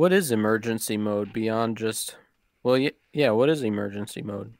What is emergency mode beyond just? Well, yeah. What is emergency mode?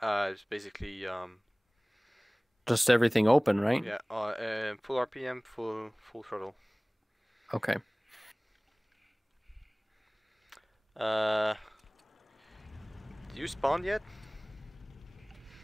Uh, it's basically um, Just everything open, right? yeah, uh, uh, full RPM, full full throttle. Okay. Uh, you spawn yet?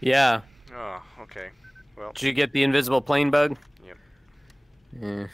Yeah. Oh, okay. Well, Did you get the invisible plane bug? Yep. Yeah.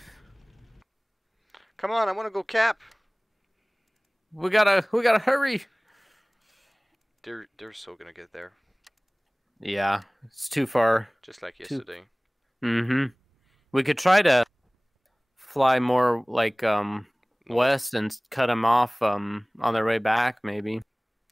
Come on, I want to go cap. We gotta. We gotta hurry. They're they're so gonna get there, Yeah. It's too far. just like Two- yesterday. Mm-hmm. We could try to fly more like um west and cut them off um on their way back, maybe.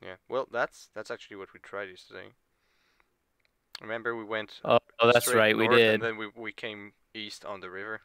Yeah. Well, that's that's actually what we tried yesterday. Remember, we went. Oh, oh that's straight right. We did. And then we we came east on the river.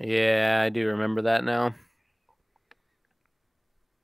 Yeah, I do remember that now.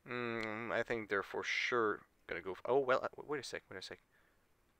Mm, I think they're for sure gonna go. F- oh well. uh, Wait a sec. Wait a sec.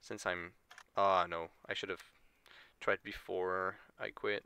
Since I'm. Ah no, I should have tried before I quit.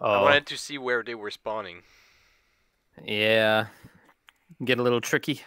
I Oh, wanted to see where they were spawning. yeah. Get a little tricky.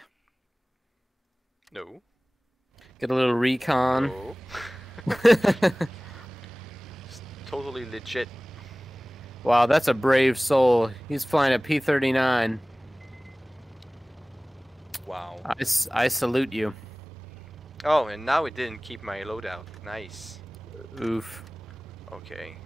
No. Get a little recon. No. Totally legit. Wow, that's a brave soul. He's flying a P-39. Wow. I, s- I salute you. Oh, and now it didn't keep my loadout. Nice. Oof. Okay.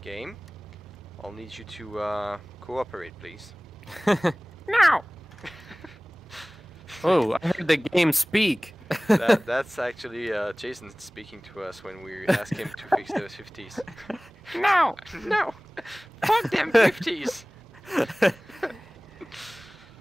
Game. I'll need you to uh, cooperate, please. now! oh, I heard the game speak. That, that's actually uh, Jason speaking to us when we ask him to fix those 50s. no. no! Fuck them 50s!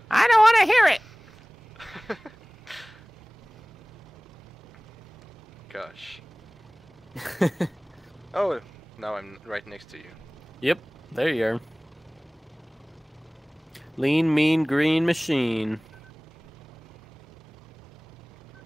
I don't want to hear it. Gosh. Oh, now I'm right next to you. Yep, there you are. Lean, mean, green machine.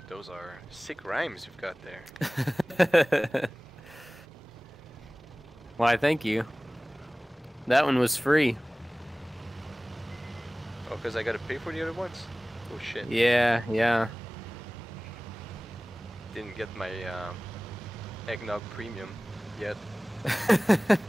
Those are sick rhymes you've got there. Why, thank you. That one was free. Oh, because I gotta pay for the other ones? Oh shit. Yeah, yeah. Didn't get my uh, eggnog premium yet.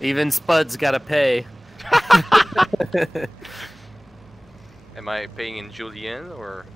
Even Spud's gotta pay. Am I paying in Julienne or?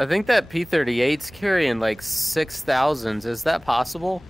I think that P-38's carrying like six thousands. Is that possible?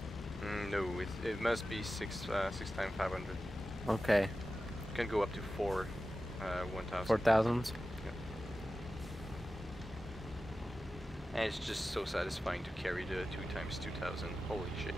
Mm, no, it, it must be six uh, six times five hundred. Okay, It Can go up to four, uh, one thousand. four thousands. And it's just so satisfying to carry the two times two thousand. Holy shit!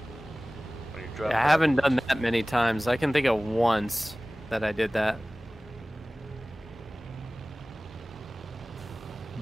When you drop. I haven't done that many times. I can think of once that I did that.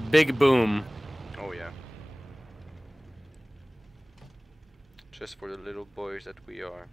Big boom. Oh yeah. Just for the little boys that we are.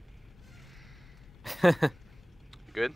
Good.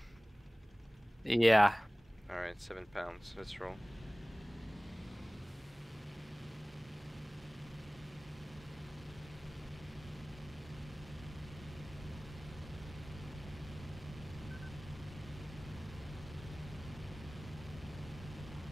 yeah. All right, seven pounds. Let's roll.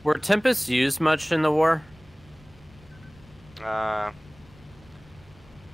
Were Tempests used much in the war? Uh,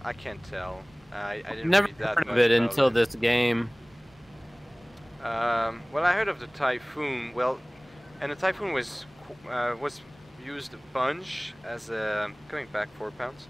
I can't tell. I I didn't Never read that heard of it until it. this game. Um, well, I heard of the Typhoon. Well, and the Typhoon was uh, was used a bunch as a coming back four pounds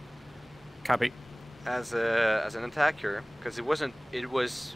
Copy. as a as an attacker because it wasn't it was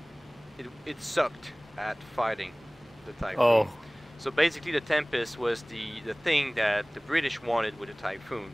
it it sucked at fighting the Typhoon. Oh, So basically, the Tempest was the the thing that the British wanted with the Typhoon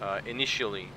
uh, initially,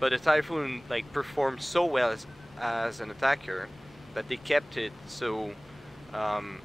but the Typhoon like performed so well as, as an attacker that they kept it. So um,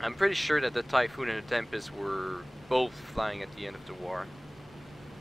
I'm pretty sure that the Typhoon and the Tempest were both flying at the end of the war,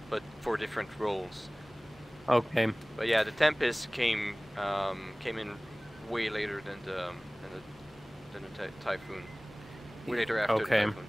but for different roles. okay. But yeah, the Tempest came um, came in way later than the than the, than the ty- Typhoon. Way later after Okay. the Typhoon.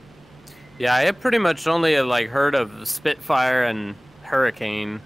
Yeah, I have pretty much only like heard of Spitfire and Hurricane.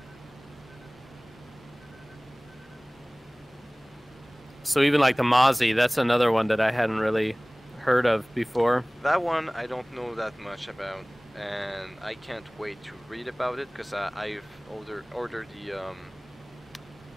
So even like the Mozzie, that's another one that I hadn't really heard of before. That one I don't know that much about, and I can't wait to read about it because I've ordered ordered the um,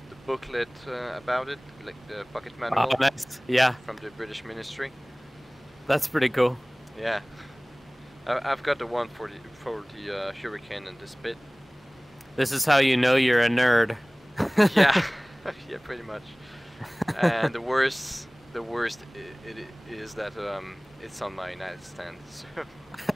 the booklet uh, about it, like the pocket manual. Oh, nice. Yeah. From the British Ministry. That's pretty cool. Yeah. I, I've got the one for the for the uh, Hurricane and the Spit. This is how you know you're a nerd. yeah. yeah, pretty much. and the worst, the worst it, it is that um, it's on my nightstand. So.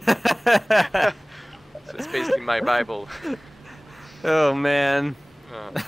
so it's basically my Bible. oh man. Uh,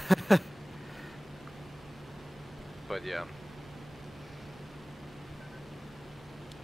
but yeah.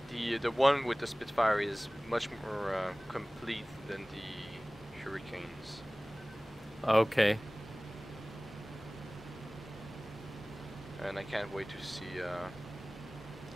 The the one with the Spitfire is much more uh, complete than the Hurricanes. Okay. and I can't wait to see uh,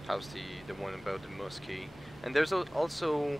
how's the the one about the Muskie. And there's also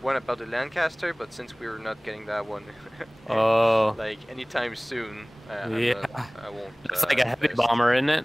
one about the Lancaster, but since we're not getting that one, oh, like anytime soon, uh, yeah, not, I won't. It's uh, like a heavy bomber, isn't it?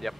Yep.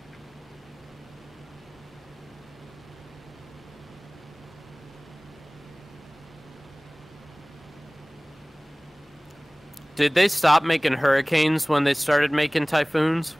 Did they stop making hurricanes when they started making typhoons?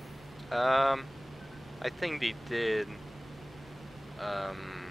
Um, I think they did. Um,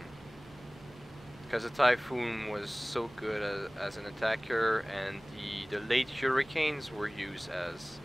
because the Typhoon was so good as, as an attacker, and the, the late Hurricanes were used as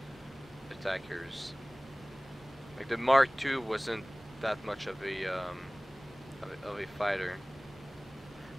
attackers. Like the Mark II wasn't that much of a um, of a, of a fighter.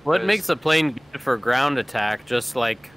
What makes a plane good for ground attack? Just like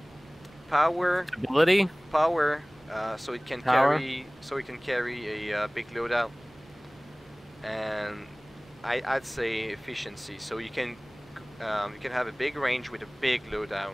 power, ability, power, uh, so it can Power. carry so it can carry a uh, big loadout and I, I'd say efficiency so you can um, you can have a big range with a big loadout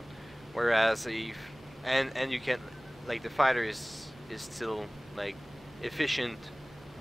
whereas if and and you can like the fighter is is still like efficient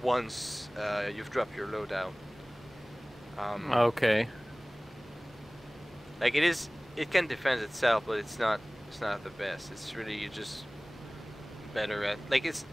once uh, you've dropped your loadout um, okay. like it is it can defend itself but it's not it's not the best it's really you're just better at like it's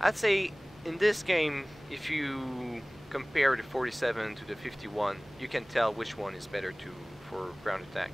I'd say in this game if you compare the 47 to the 51 you can tell which one is better to for ground attack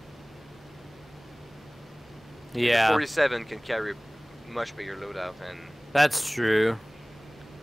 Yeah. the 47 can carry much bigger loadout and That's true.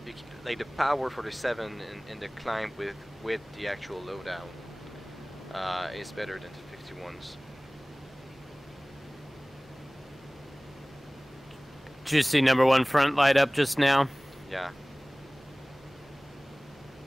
you, like the power for the 7 in, in the climb with with the actual loadout uh, is better than the 51s Did you see number one front light up just now? yeah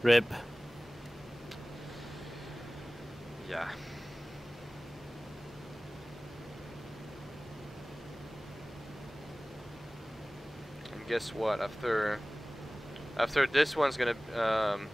Rip. yeah and guess what after after this one's gonna um,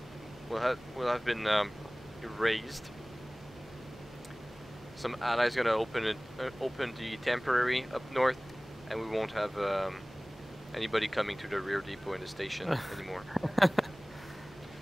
will have will have been um, erased some allies gonna open it uh, open the temporary up north and we won't have um, anybody coming to the rear depot in the station anymore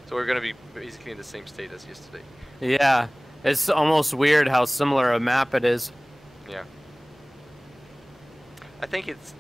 so we're gonna be basically in the same state as yesterday Yeah. It's almost weird how similar a map it is. Yeah. I think it's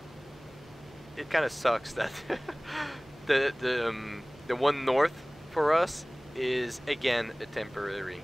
it kind of sucks that the the um, the one north for us is again a temporary.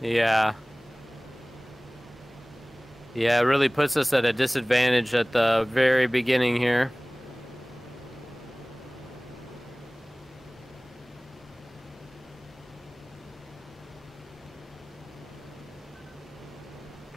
Yeah. Yeah, it really puts us at a disadvantage at the very beginning here.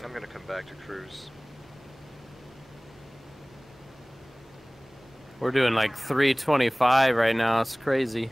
I'm gonna come back to cruise. We're doing like 325 right now. It's crazy.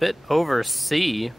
Spit over sea.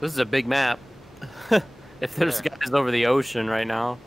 This is a big map. if there's Yeah. guys over the ocean right now.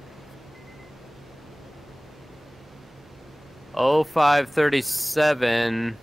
Oh five thirty seven.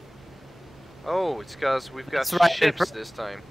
Oh, it's cause we've got That's right, ships this time.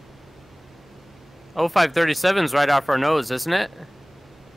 0537 is right off our nose, isn't it?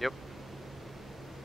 Yep.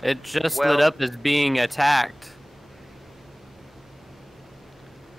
It just Well- lit up as being attacked.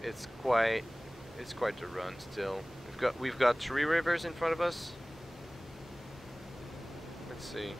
It's quite, it's quite a run still. We've got we've got three rivers in front of us. Let's see.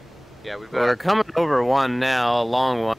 Yeah, we've got. We're coming over one now, a long one.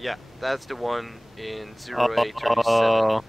Yeah, that's the one in 0837. Oh,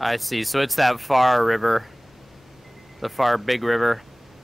I see. So it's that far river. The far big river.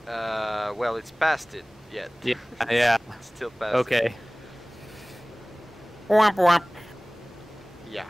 Uh, well, it's past it yet. Yeah, yeah. It's still past. it. Okay. Womp womp. Yeah.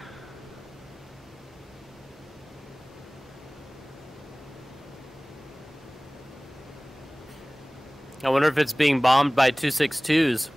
I wonder if it's being bombed by 262s.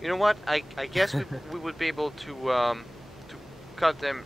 You know what? I I guess we, we would be able to um to cut them.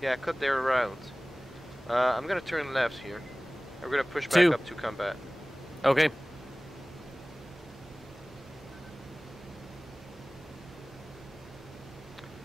Yeah, cut their route. Uh, I'm gonna turn left here. We're gonna push back Two. up to combat. Okay.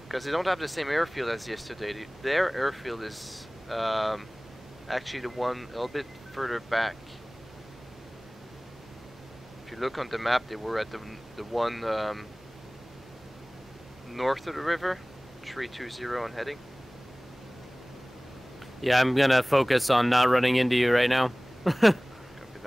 Because they don't have the same airfield as yesterday. Their airfield is um, actually the one a little bit further back. If you look on the map, they were at the the one um, north of the river, 320 on heading. Yeah, I'm gonna focus on not running into you right now.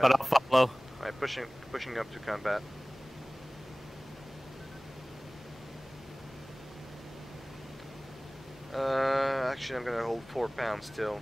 But I'll follow. Alright, pushing pushing up to combat. Uh, actually, I'm gonna hold four pounds still,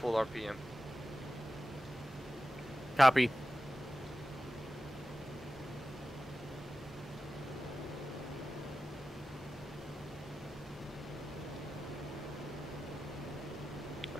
full RPM. Copy.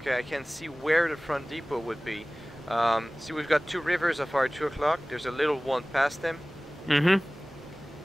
Okay, I can see where the front depot would be. Um, see, we've got two rivers of our two o'clock. There's a little one past them. Mm-hmm.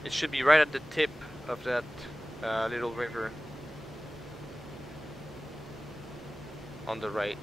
It should be right at the tip of that uh, little river. On the right.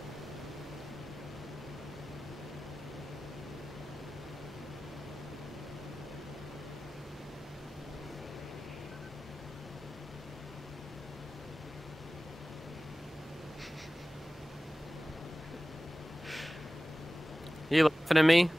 You laughing at me?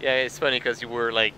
Yeah, it's funny because you were like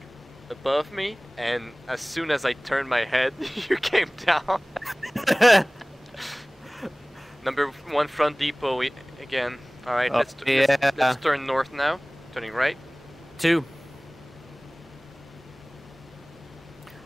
above me, and as soon as I turned my head, you came down. Number one front depot i- again. All right, Oh, let's, t- let's let's turn north now. Turning right. Two.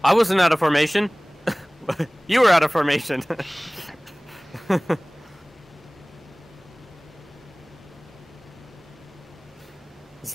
I wasn't out of formation. you were out of formation.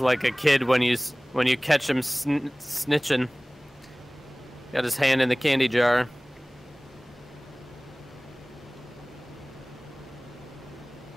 Like a kid when you when you catch him sn- snitching. Got his hand in the candy jar.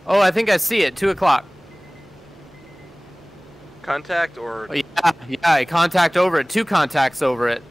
Oh, I think I see it. Two o'clock. Contact or Oh, yeah, yeah. Contact over it. Two contacts over it.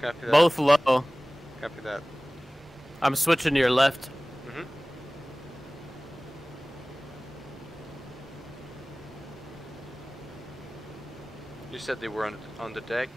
copy that. Both low. Copy that. I'm switching to your left. hmm You said they were on the, on the deck.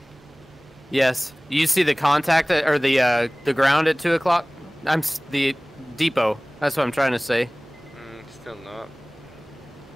Yes. You see the contact at, or the uh, the ground at two o'clock? I'm the depot. That's what I'm trying to say. Mm, still not.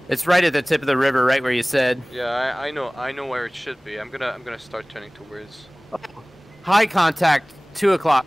It's right at the tip of the river, right where you said. Yeah, I, I know I know where it should be. I'm gonna I'm gonna start turning towards High contact, two o'clock.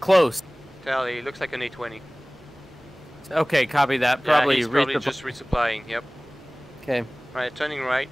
Close. Tally. Looks like an A20. Okay, copy that. Yeah, Probably. he's probably just resupplying. Yep. Okay. Right, turning right.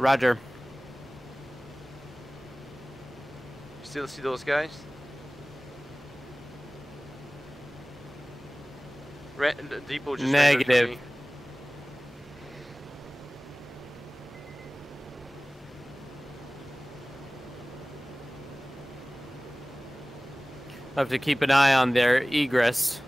Roger. Still see those guys? Re- depot just Negative. Have to keep an eye on their egress.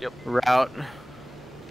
Yep. Route.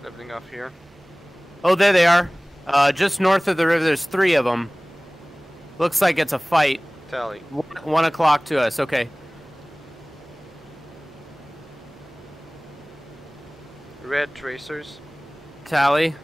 Everything off here. Oh, there they are. Uh, just north of the river. There's three of them. Looks like it's a fight. Tally. One, one o'clock to us. Okay. Red tracers. Tally.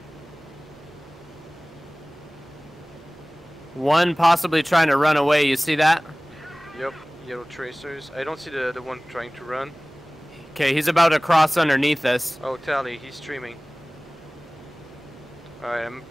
One possibly trying to run away. You see that? Yep. Yellow tracers. I don't see the the one trying to run. Okay, he's about to cross underneath us. Oh, Tally. He's streaming. All right. I'm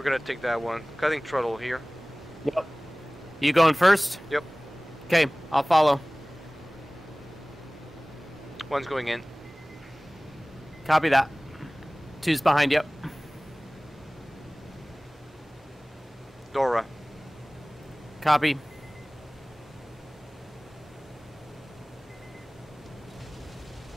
We're gonna take that one. Cutting throttle here. Yep. You going first? Yep. Okay, I'll follow. One's going in. Copy that. Two's behind you. Dora. Copy.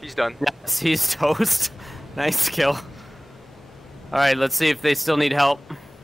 He's done. Yes, he's toast. nice kill. Alright, let's see if they still need help.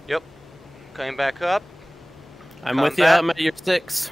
Yep. Coming back up. I'm with you. I'm at your six.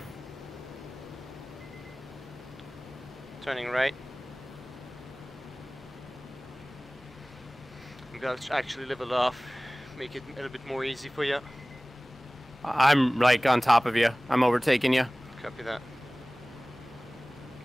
Turning right. I'm gonna actually level off. Make it a little bit more easy for you. I'm like on top of you. I'm overtaking you. Copy that.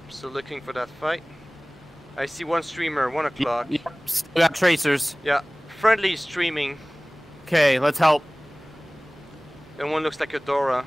Still looking for that fight. I see one streamer, one o'clock. Yep, Still got tracers. Yeah, friendly streaming. Okay, let's help. And one looks like a Dora.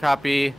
Copy.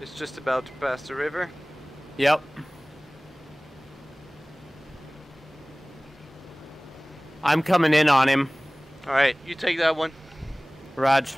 It's just about to pass the river. Yep. I'm coming in on him, Alright, you take that one. Raj.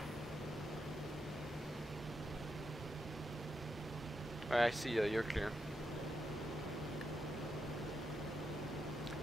Alright, I see you. You're clear.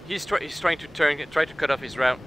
He's, try he's trying to turn, try to cut off his route.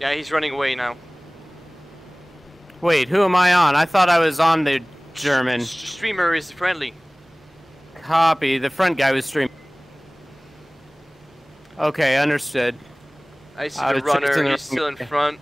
Yeah, he's running away now. Wait, who am I on? I thought I was on the German. S- streamer is friendly. Copy. The front guy was streaming. Okay, understood. I see I the runner. the He's still in front.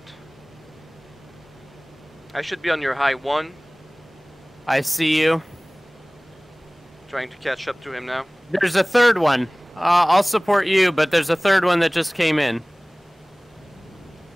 I should be on your high one, I see you. trying to catch up to him now. There's a third one. Uh, I'll support you, but there's a third one that just came in.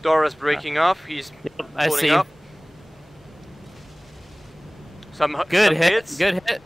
Dora's breaking off. He's Yep, I see. up. Some Good some hit. hits. Good hit.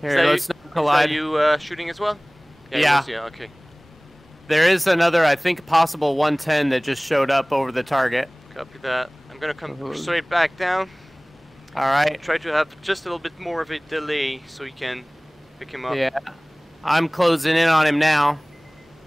Here, let's you, not collide. that you uh, shooting as well? Yeah. was, yeah. Okay. There is another, I think, possible 110 that just showed up over the target. Copy that. I'm gonna come Mhm. straight back down. All right. Try to have just a little bit more of a delay so you can pick him up. Yeah. I'm closing in on him now.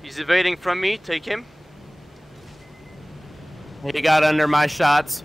He's evading from me. Take him. He got under my shots.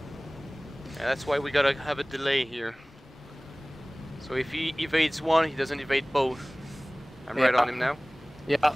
Yeah, that's why we gotta have a delay here. So if he evades one, he doesn't evade both. I'm right on him now. Yeah.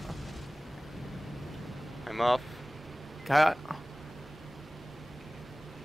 I'm off. Got.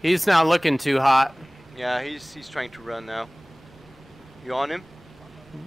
He's not looking too hot. Yeah, he's he's trying to run now. You on him?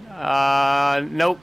Uh, nope.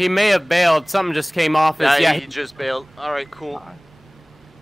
He may have bailed. Something just came off. Yeah, His, yeah, he just bailed. All right, cool.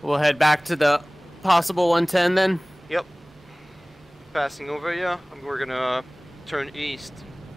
we'll head back to the possible 110 then. Yep. Passing over. I'm- We're gonna turn east,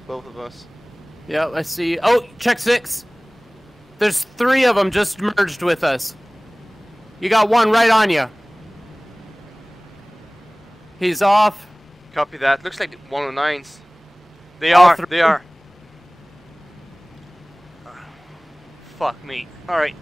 both of us. Yep, I see. Oh, check six. There's three of them just merged with us. You got one right on you. He's off. Copy that. Looks like 109s. They All are. three? They are. Fuck me. All right.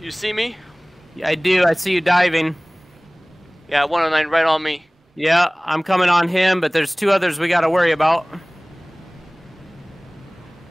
You see me? Yeah, I do. I see you diving. Yeah, 109 right on me. Yeah, I'm coming on him, but there's two others we got to worry about.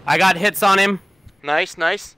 I got hits on him. Nice, nice.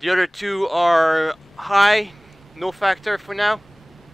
The other two are high, no factor for now.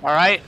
All right.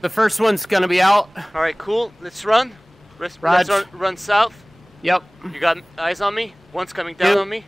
The first one's gonna be out. All right, cool. Let's run. Let's, let's run, run south. Yep. You got eyes on me? One's coming down on me.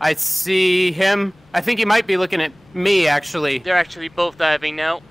I see him. I think he might be looking at me actually. They're actually both diving now.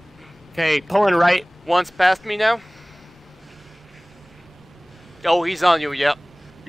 Okay, pulling right. One's past me now. Oh, he's on you. Yep.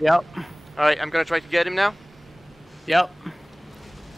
Yep. All right, I'm gonna try to get him now. Yep.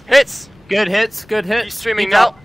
Hits. Good hits. Good hits. He's streaming He's now. out.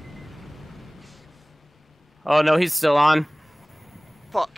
Oh no, he's still on. Fuck.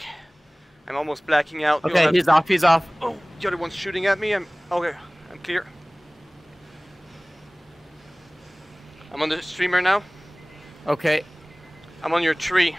I'm almost blacking out. Okay, he's off. He's off. Oh, the other one's shooting at me. I'm okay. I'm clear. I'm on the streamer now. Okay. I'm on your tree.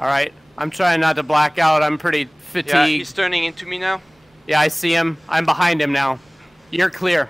All right. I'm trying not to black out. I'm pretty fatigued. Yeah, he's turning into me now. Yeah, I see him. I'm behind him now. You're clear.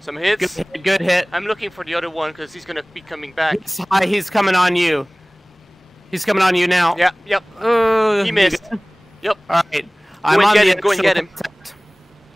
Some Good hits. hit. Good hit. I'm looking for the other one because he's gonna be coming back. He's high. He's coming on you. He's coming on you now. Yeah, yep. Uh, He missed. Yep. All right. I'm and on get the him, go and get him. contact.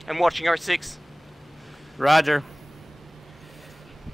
I'm watching R6. Roger.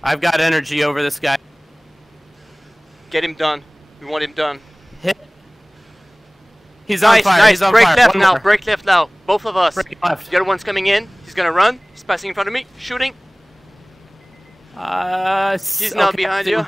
I've got energy over this guy. Get him done. We want him done. Hit. He's nice, on fire. nice. He's on break fire. left One now. more. Break left now. Both of us. Break left. The other one's coming in. He's gonna run. He's passing in front of me. Shooting. Uh, He's now behind you.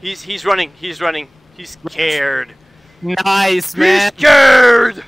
He's he's running. He's running. He's scared. Nice, man. He's scared.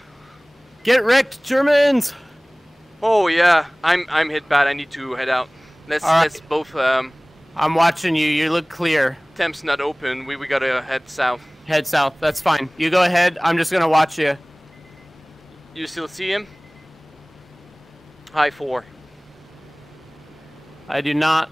Get wrecked, Germans. Oh yeah. I'm I'm hit bad. I need to head out. Let's right. let's both um. I'm watching you. You look clear. Temp's not open. We we gotta head south. Head south. That's fine. You go ahead. I'm just gonna watch you. You still see him? High four. I do not.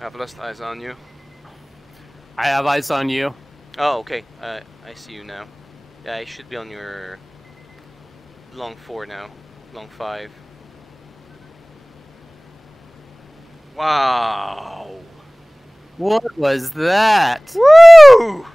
I've lost eyes on you. I have eyes on you. Oh, okay. Uh, I see you now. Yeah, I should be on your long four now. Long five. Wow. What was that? Woo!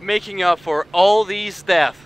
Making up for all these deaths.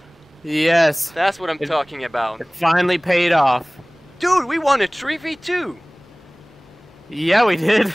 Yes. That's what I'm It- talking about. It finally paid off. Dude, we won a 3v2. Yeah, we did.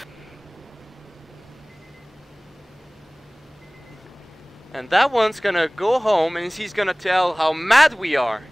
And that one's gonna go home and he's gonna tell how mad we are.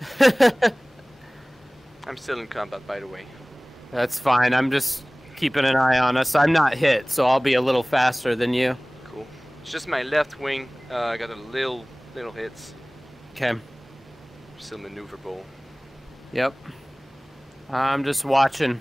I'm still in combat, by the way. That's fine. I'm just keeping an eye on us. I'm not hit, so I'll be a little faster than you. Cool. It's just my left wing. Uh, I got a little, little hits. Okay. Still maneuverable. Yep. I'm just watching.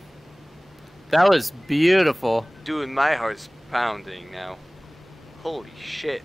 That was beautiful. Dude, my heart's pounding now. Holy shit.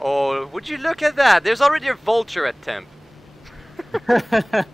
Oh, would you look at that? There's already a vulture at temp.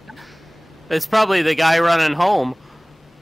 it's probably the guy running home,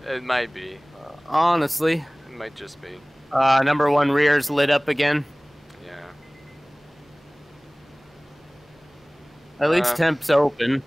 It might be. honestly. It might just be. Uh, number one rear's lit up again. Yeah. At least Uh, temp's open.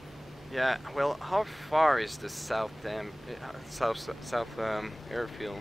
Yeah. Well, how far is the south dam, uh, south south um, airfield?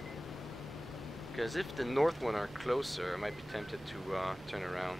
Because if the north one are closer, I might be tempted to uh, turn around.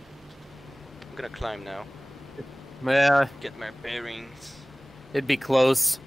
I'm gonna climb now. Yeah, Get my bearings. it'd be close.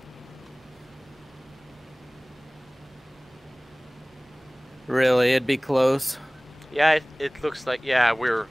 Really, it'd be close. Yeah, it, it looks like yeah we're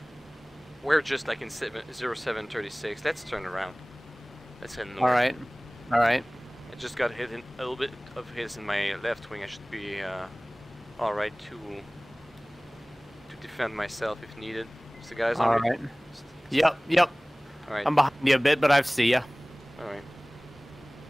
we're just like in seven, 0736. Let's turn around. Let's head north. All right. All right. I just got hit in a little bit of hits in my left wing. I should be uh, all right to to defend myself if needed. The guys All on me? right. Yep. Yep. All right. I'm behind you a bit, but I see ya. all right.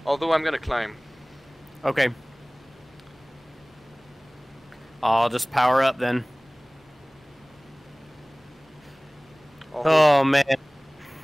Although I'm gonna climb. Okay. I'll just power up then. Oh man.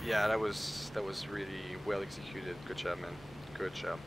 Yeah, that was that was really well executed. Good job, man. Good job.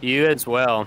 You as well.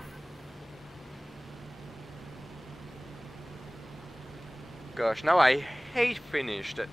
Gosh, now I hate Finnish that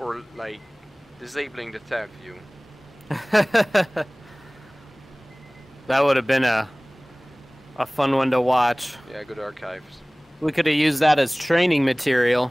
for like disabling the tab view. that would have been a a fun one to watch. Yeah, good archives. We could have used that as training material.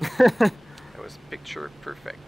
That was picture perfect.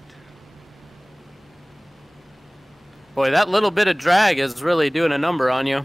Boy, that little bit of drag is really doing a number on you.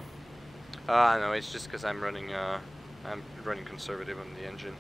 Ah, no, it's just because I'm running. Uh, I'm running conservative on the engine.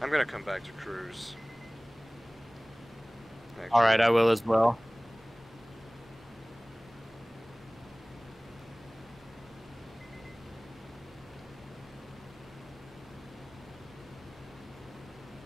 I'm gonna come back to cruise. All right, I will as well.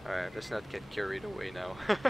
All right, let's not get carried away now.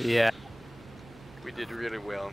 Yeah. we did really well.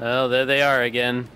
Oh, there they are again.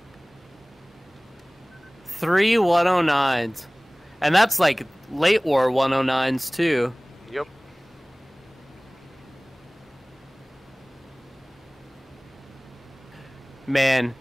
Three 109s. And that's like late war 109s too. Yep. Man,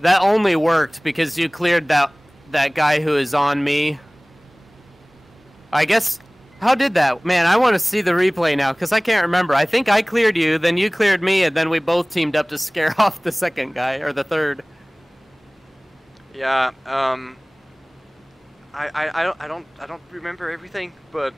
that only worked because you cleared that that guy who is on me. I guess how did that? Man, I want to see the replay now cuz I can't remember. I think I cleared you, then you cleared me and then we both teamed up to scare off the second guy or the third. Yeah. Um. I, I, I don't I don't I don't remember everything, but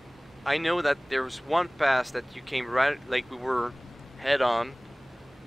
I know that there was one pass that you came right, like we were head on,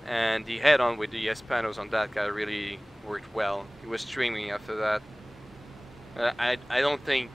and the head on with the Hispanos on that guy really worked well. He was streaming after that. Uh, I I don't think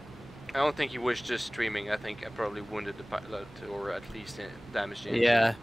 I don't think he was just streaming. I think I probably wounded the pilot or at least uh, damaged engine. Yeah.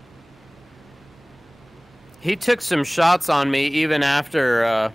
He took some shots on me even after uh,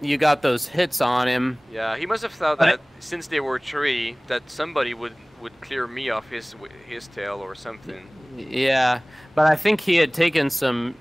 you got those hits on him. Yeah, he must have thought But I- that since there were three, that somebody would would clear me off his his tail or something. Yeah, but I think he had taken some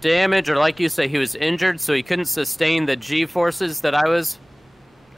damage, or like you say, he was injured, so he couldn't sustain the G forces that I was,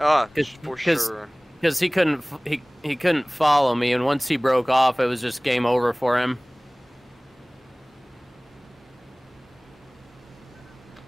Ah, 'Cause- for 'cause- sure. because he couldn't he he couldn't follow me, and once he broke off, it was just game over for him.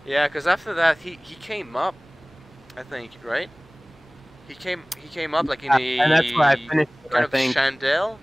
Yeah, because after that he he came up, I think, right? He came he came up like in a and that's where I finished. kind I of think chandelle.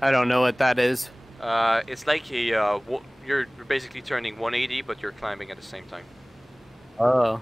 I don't know what that is. Uh, it's like a uh, you're basically turning 180, but you're climbing at the same time. Oh.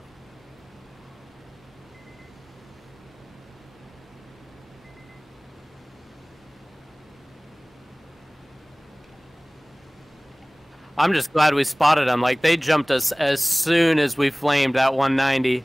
I'm just glad we spotted them. Like they jumped us as soon as we flamed that 190.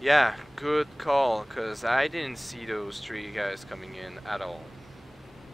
Yeah, good call, because I didn't see those three guys coming in at all.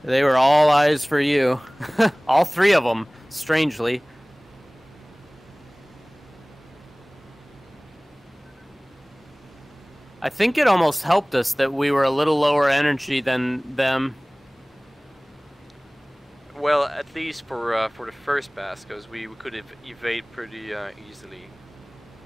They were all eyes for you. all three of them, strangely. I think it almost helped us that we were a little lower energy than them. Well, at least for uh, for the first pass, because we, we could ev- evade pretty uh, easily.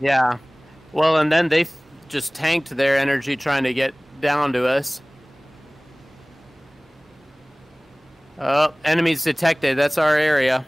Yeah. Well, and then they just tanked their energy trying to get down to us. Oh, enemies detected. That's our area.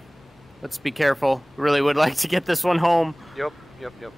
Let's be careful. Really would like to get this one home. Yep, yep, yep.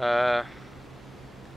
Uh,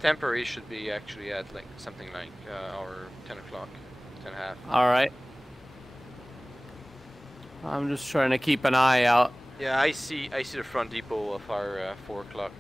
temporary should be actually at like something like uh, our 10 o'clock, 10 a half. All right. I'm just trying to keep an eye out. Yeah, I see. I see the front depot of our uh, 4 o'clock.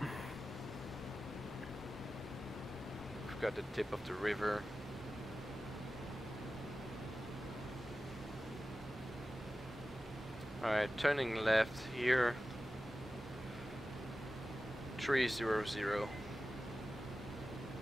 We've got the tip of the river. Alright, turning left here. 300.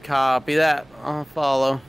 Copy that. I'll follow.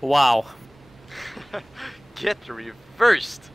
Wow. Get reversed!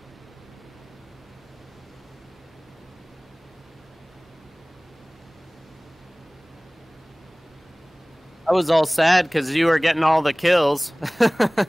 I was all sad because you were getting all the kills.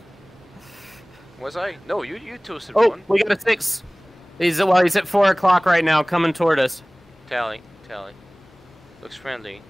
Was I? No, you you toasted oh, one. we got a six. He's well. He's at four o'clock right now, coming toward us. Tally, tally. Looks friendly.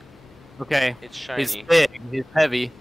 Okay. It's shiny. He's big. He's heavy.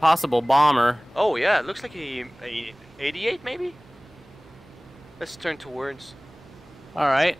Possible bomber. Oh yeah, looks like a, a 88 maybe. Let's turn towards. All right.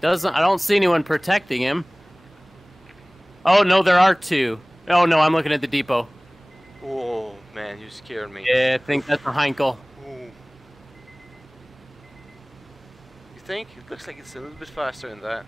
Doesn't. I don't see anyone protecting him. Oh no, there are two. Oh no, I'm looking at the depot. Oh man, you scared me. Yeah, I think that's a Heinkel. Ooh. You think? It looks like it's a little bit faster than that.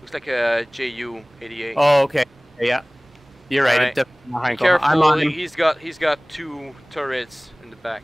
Looks like a JU 88. Oh, okay. Yeah. You're right. Alright. It's definitely Be Heinkel. careful. I'm on him. He's got he's got two turrets in the back.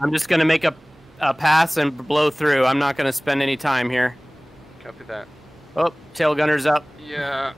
I'm just gonna make a, a pass and blow through. I'm not gonna spend any time here. Copy that. Oh, tail gunner's up. Yeah.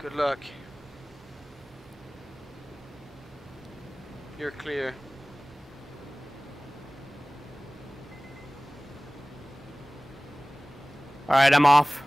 Good luck. You're clear. All right, I'm off.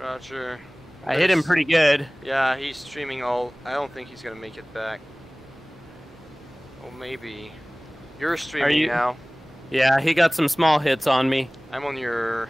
Roger. I hit him pretty good. Yeah, he's streaming all. I don't think he's gonna make it back. Oh, maybe. You're streaming you- now. Yeah, he got some small hits on me. I'm on your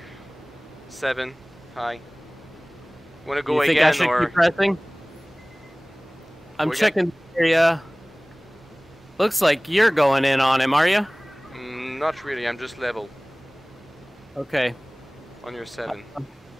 seven. Hi. Wanna go you think I should or? keep pressing? I'm We checking the area. Looks like you're going in on him, are you? Mm, not really. I'm just level. Okay. On your seven.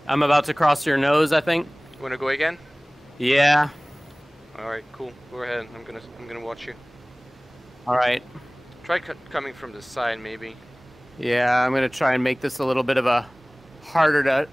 I'm about to cross your nose, I think. You wanna go again? Yeah. All right, cool. Go ahead. I'm gonna I'm gonna watch you. All right. Try c- coming from the side, maybe. Yeah, I'm gonna try and make this a little bit of a harder to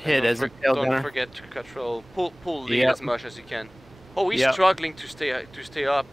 hit as for- a tail Don't gunner. forget to control, pull, pull lead Yep. as much as you can. Oh, he's Yep. struggling to stay to stay up.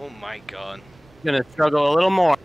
Oh my god. Gonna struggle a little more.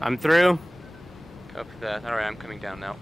I'm through. Copy that. All right, I'm coming down now.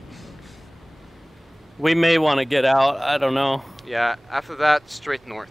We may want to get out. I don't know. Yeah. After that, straight north.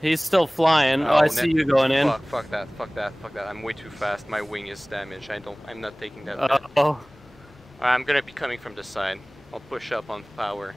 He's still flying. Oh, I see you going in. Fuck, fuck that, fuck that, fuck that. I'm way too fast. My wing is damaged. I don't. I'm not taking that. bet. Oh, I'm gonna be coming from the side. I'll push up on power.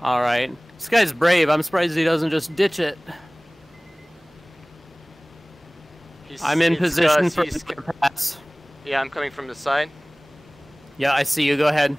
all right. This guy's brave. I'm surprised he doesn't just ditch it. He's, I'm in position for the pass. Yeah, I'm coming from the side. Yeah, I see you. Go ahead.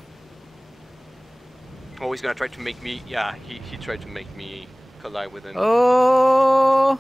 Oh, he's gonna try to make me. Yeah, he he tried to make me collide with him. Oh.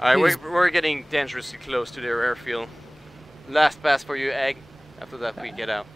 Alright, we're, we're getting dangerously close to their airfield. Last pass for you, Egg. After that, we get out.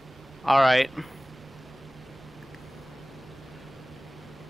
All right.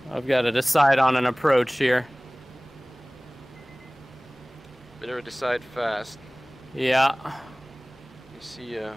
I've got to decide on an approach here. Better decide fast. Yeah. You see, uh.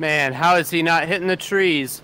Man, how is he not hitting the trees?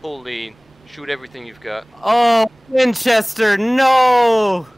Pull lead. Shoot everything you've got. Oh, Winchester, no!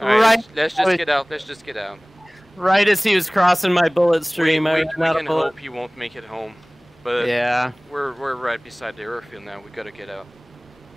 Alright, Right. let's, let's just get out. Let's just get out. Right as he was crossing my bullet stream, we, I we ran out of can bullet. hope he won't make it home. But Yeah. we're, we're right beside the airfield now. We gotta get out.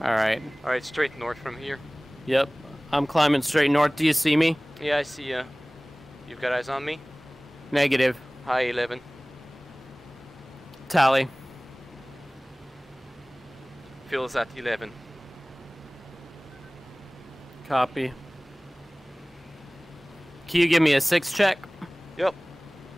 All right. Alright, straight north from here. Yep. I'm climbing straight north. Do you see me? Yeah, I see ya. You've got eyes on me? Negative. High 11. Tally. Phil's at 11. Copy. Can you give me a six check? Yep.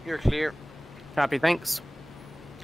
You're clear. Copy, thanks.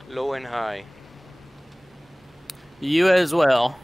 Low and high. You as well.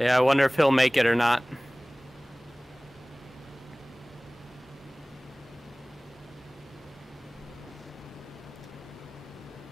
Yeah, I wonder if he'll make it or not.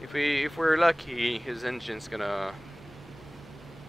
If we if we're lucky, his engine's gonna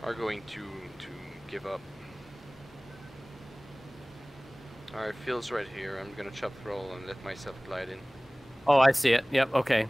are going to to give up. Alright, Phil's right here. I'm gonna chop roll and let myself glide in. Oh, I see it. Yep, okay.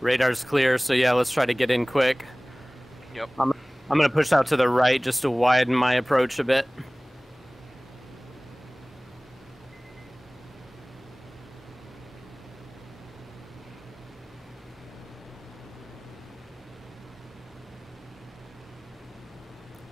Radar's clear, so yeah, let's try to get in quick. Yep. I'm, I'm gonna push out to the right just to widen my approach a bit.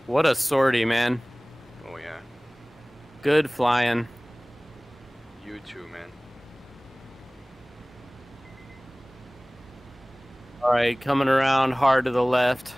What a sortie, man. Oh yeah. Good flying. You too, man. All right, coming around hard to the left.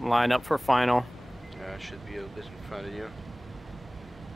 Line up for final. Yeah, I should be a bit in front of you.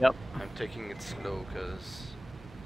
Yep. I'm taking it slow because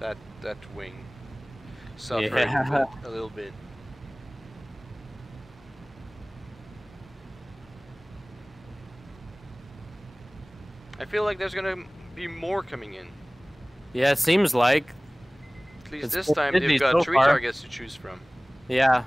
that that wing suffered Yeah. a, a little bit. I feel like there's gonna be more coming in. Yeah, it seems like. At least It's this time they've got so three far. targets to choose from. Yeah.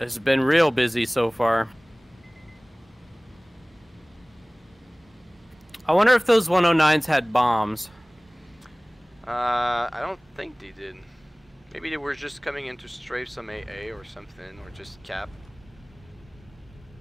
It's been real busy so far. I wonder if those 109s had bombs. Uh, I don't think they did. Maybe they were just coming in to strafe some AA or something, or just cap.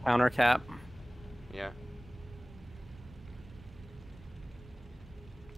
Counter cap. Yeah.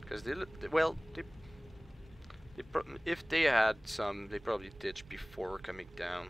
Because they, they- well, they, they if they had some, they probably ditched before coming down.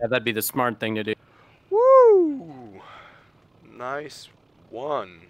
Yeah, that'd be the smart thing to do. Woo! Nice one.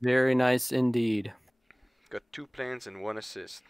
Very nice indeed. Got two planes and one assist.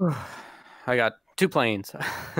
I got two planes.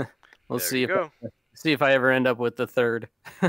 we'll there see you if go. see if I ever end up with the third.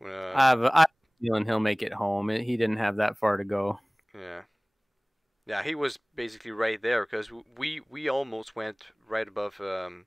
Wanna- I have, I have a feeling he'll make it home. It- He didn't have that far to go. yeah. Yeah, he was basically right there because we we almost went right above um,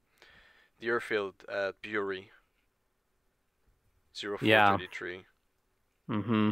the airfield at Bury. Zero four Yeah. thirty three. Mm-hmm.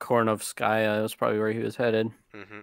Kornovskaya was probably where he was headed. Mm-hmm.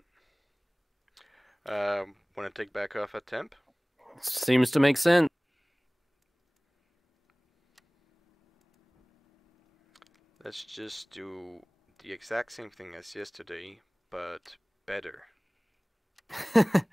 Um, want to take back off at temp? Seems to make sense. Let's just do the exact same thing as yesterday, but better.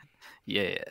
yeah.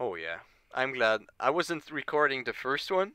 Oh yeah, I'm glad I wasn't recording the first one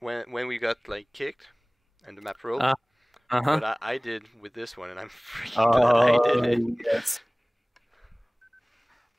when when we got like kicked and the map rolled, Uh, Uh huh. but I, I did with this one, and I'm freaking glad I Oh, did it. yes.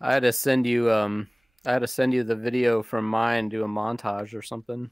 I had to send you um I had to send you the video from mine, do a montage or something.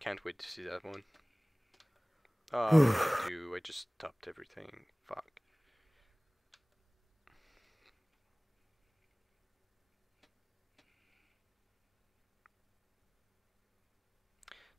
Can't wait to see that one. Oh, what did I do? I just stopped everything. Fuck.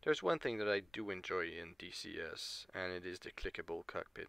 There's one thing that I do enjoy in DCS, and it is the clickable cockpit.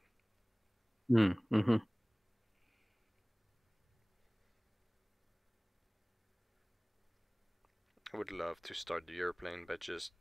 Mm, hmm I would love to start the airplane by just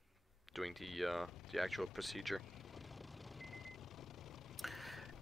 doing the uh, the actual procedure.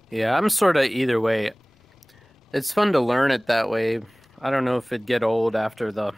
Yeah, I'm sort of either way. It's fun to learn it that way. I don't know if it'd get old after the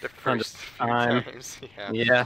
The first few time. times, yeah, yeah.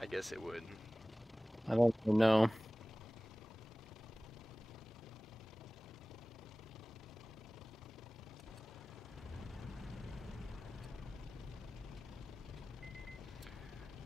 I guess it would. I don't know.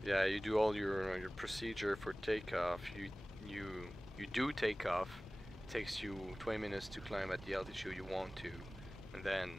Yeah, you do all your uh, your procedure for takeoff. You you you do take off. It takes you 20 minutes to climb at the altitude you want to, and then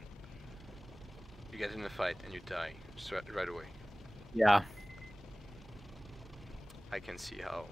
you get in a fight and you die just right, right away. Yeah. I can see how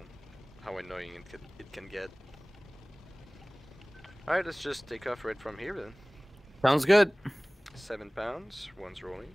how annoying it can, it can get. Alright, let's just take off right from here then. Sounds good. Seven pounds, one's rolling.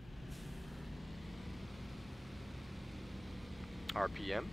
RPM.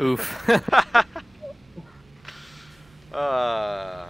Oof. uh,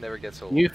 never gets old. you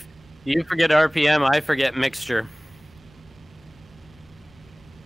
you forget RPM, I forget mixture.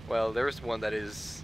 Well, there's one that is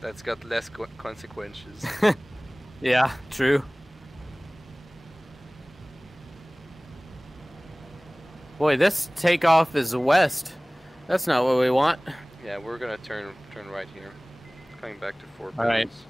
that's got less co- consequences. Yeah, true. Boy, this takeoff is west. That's not what we want. yeah, we're gonna turn turn right here. Coming back to four All right. pounds.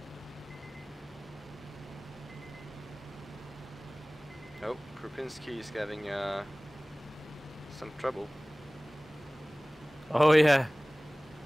Oh, Krupinski is having uh, some trouble. Oh yeah.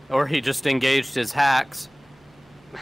Or he just engaged his hacks.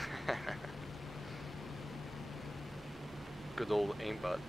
Good old aimbot.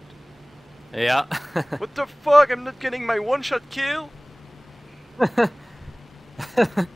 Yeah. what the fuck? I'm not getting my one-shot kill.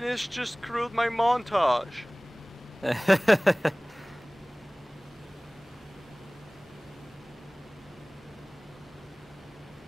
Finish just screwed my montage.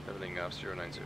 Leveling up uh, 090.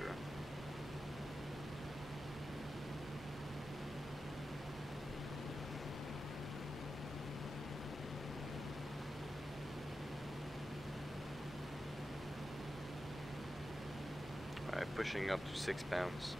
Alright, pushing up to 6 pounds.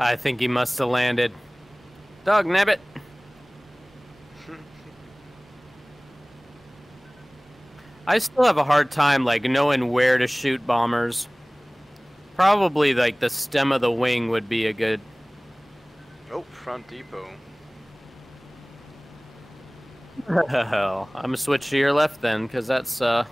I think he must have landed. Dog nabbit. I still have a hard time like knowing where to shoot bombers. Probably like the stem of the wing would be a good Oh, front depot. Hell, I'm gonna switch to your left then, because that's uh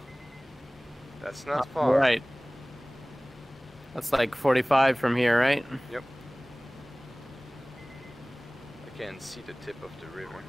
That's not far. right. That's like 45 from here, right? I can see the tip of the river.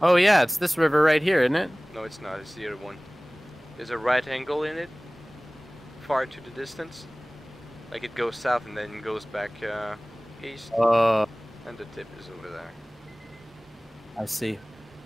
Oh yeah, it's this river right here, isn't it? No, it's not. It's the other one. There's a right angle in it, far to the distance. Like it goes south and then goes back uh, east, Uh, and the tip is over there. I see.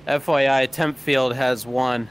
FYI, Temp Field has one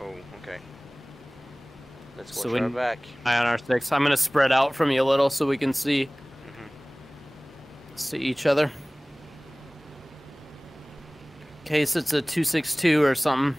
Oh, okay. Let's So watch our back. eye on our six. I'm gonna spread out from you a little so we can see See each other. In case it's a 262 or something.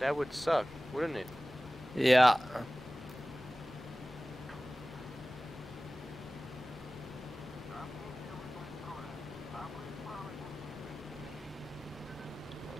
That would suck, wouldn't it? Yeah.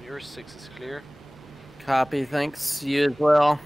Your six is clear. Copy. Thanks. You as well.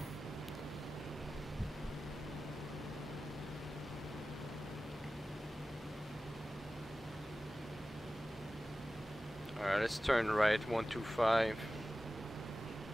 Alright, let's turn right. One, two, five.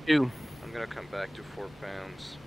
Two. I'm gonna come back to four pounds.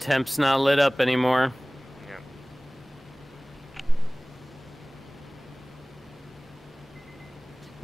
Temp's not lit up anymore. Yeah.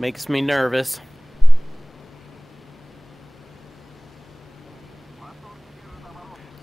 Makes me nervous.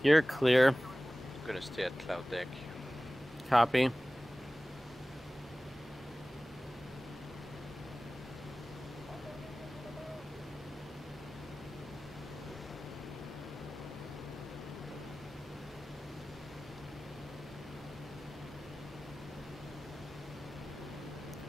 You're clear. I'm gonna stay at cloud deck. Copy.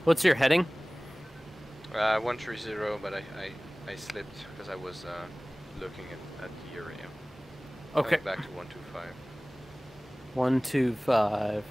What's your heading? Uh, 130, but I, I, I slipped because I was uh, looking at, at the area. Okay. Coming back to 125. One, two, five.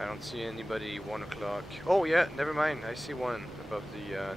I don't see anybody 1 o'clock. Oh, yeah, never mind. I see one above the. Uh,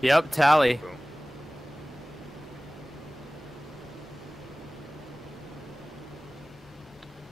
Yep, tally.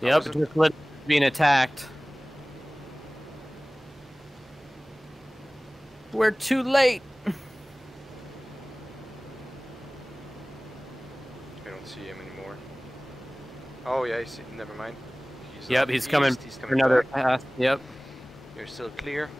How Yep, just being attacked. We're too late. I don't see him anymore. Oh, yeah, I see. Never mind. He's Yep, off he's coming He's coming another back. pass. Yep. You're still clear.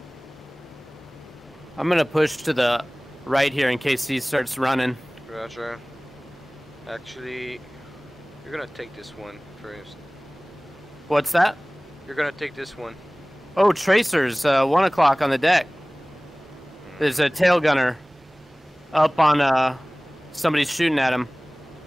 I'm gonna push to the right here in case he starts running. Roger. Actually, you're gonna take this one first. What's that? You're gonna take this one. Oh, tracers. Uh, one o'clock on the deck. There's a tail gunner up on. Uh, somebody's shooting at him.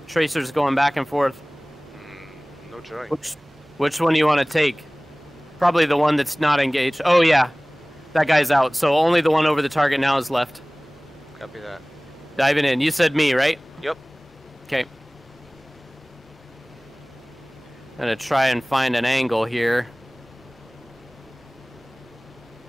Tracers going back and forth. Mm, no joy. Which, which one do you want to take? Probably the one that's not engaged. Oh yeah, that guy's out. So only the one over the target now is left. Copy that. Diving in. You said me, right? Yep. Okay. Gonna try and find an angle here.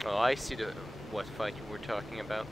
Oh, I see the what fight you were talking about.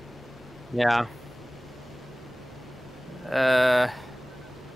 Yeah. Uh,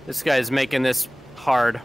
this guy's making this hard.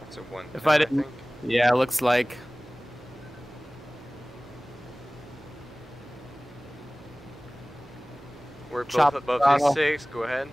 That's a one. If I didn't- think. Yeah, looks like. We're both Chop above throttle. six. Go ahead.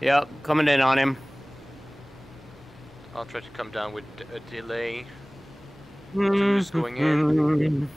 Yep, coming in on him. I'll try to come down with a delay. Who's going in?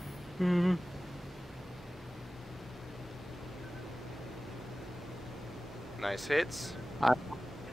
Nice hits.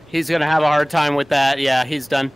He's gonna have a hard time with that. Yeah, he's done.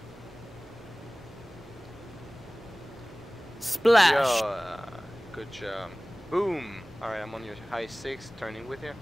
Splash. Yeah, uh, good job. Boom. All right, I'm on your high six, turning with you.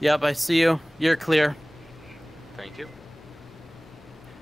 Yep, I see you. You're clear. Thank you.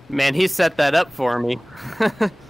Man, he set that up for me.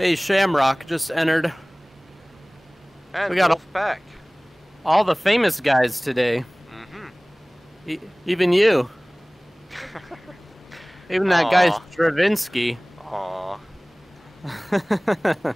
hey, Shamrock just entered. And We got a- Wolf back. All the famous guys today. Mm-hmm. E- even you. Even that guy Aw. Stravinsky. Aw,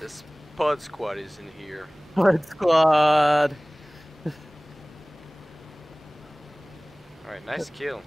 this Pod Squad is in here. Blood Squad. Alright, nice kill.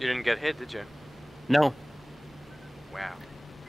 You didn't get hit, did you? No, Wow.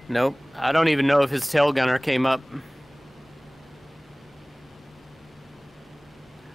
Nope. I don't even know if his tail gunner came up.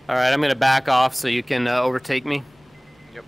All right, I'm gonna back off so you can uh, overtake me. Yep.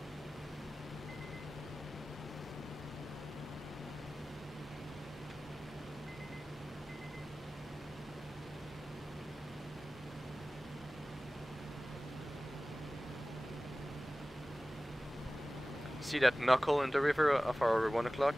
See that knuckle in the river of our one o'clock?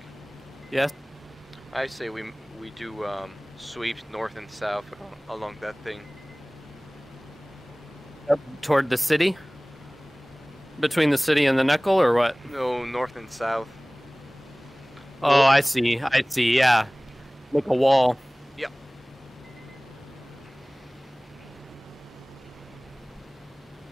Yes. I say we we do um, sweeps north and south along that thing. Toward the city. Between the city and the knuckle, or what? No, north and south. Oh, I see. I see. Yeah, like a wall. Yep.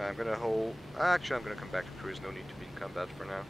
I'm gonna hold. Actually, I'm gonna come back to cruise. No need to be in combat for now.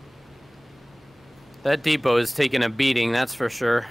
That depot is taking a beating. That's for sure.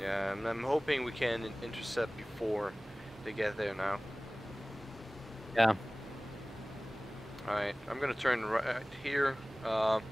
Yeah, I'm hoping we can intercept before they get there now. Yeah. Alright, I'm gonna turn right here. Um,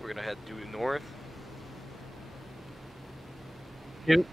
we're gonna head due north. Shoot.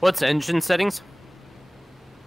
What's engine settings?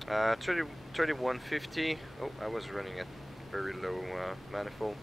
Uh, 30, 3150. Oh, I was running at very low uh, manifold.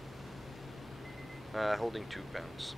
Uh, holding two pounds.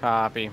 Copy.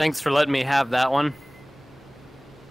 Thanks for letting me have that one.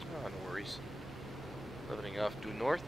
Oh, no worries. Leveling off due north.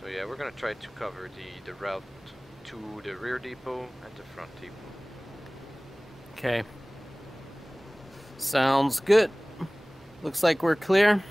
So yeah, we're gonna try to cover the, the route to the rear depot and the front depot. Okay. Sounds good. Looks like we're clear.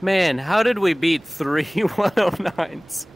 Man, how did we beat three 109s?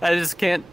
I just can't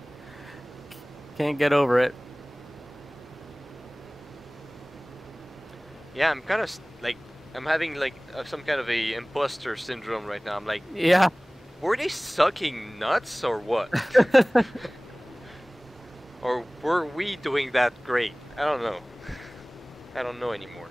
can't get over it. Yeah, I'm kind of like I'm having like some kind of a imposter syndrome right now. I'm like, Yeah. were they sucking nuts or what? or were we doing that great? I don't know. I don't know anymore.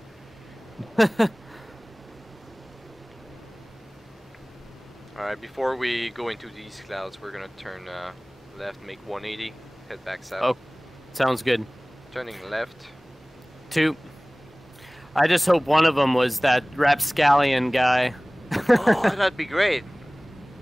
Alright, before we go into these clouds, we're gonna turn uh, left, make 180, head back south. Oh. Sounds good. Turning left. Two. I just hope one of them was that rapscallion guy. oh, that'd be great,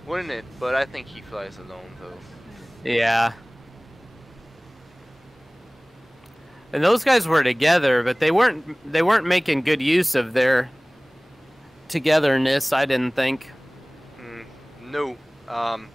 wouldn't it? But I think he flies alone though. Yeah. And those guys were together, but they weren't they weren't making good use of their togetherness, I didn't think. No. Um,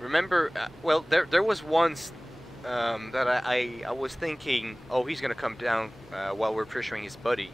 remember, uh, well, there there was once um, that I, I, I was thinking, oh, he's gonna come down uh, while we're pressuring his buddy,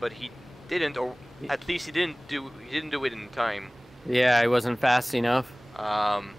but he didn't, or at least he didn't do he didn't do it in time. Yeah, he wasn't fast enough. Um,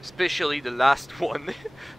especially the last one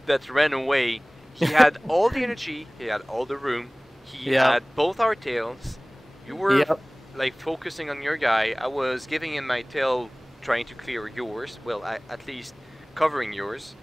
that ran away. He had all the energy, he had all the room, he Yeah. had both our tails. You were Yep. Like focusing on your guy. I was giving him my tail, trying to clear yours. Well, I, at least covering yours.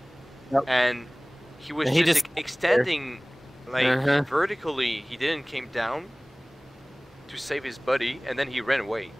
Yep. And he was And he just, just ex- extending, like Uh-huh. vertically. He didn't came down to save his buddy, and then he ran away.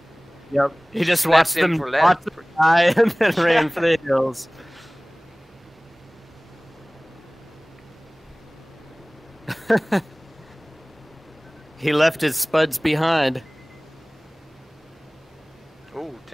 Yep. He just watched him them for watched them die and then ran for the hills. he left his spuds behind.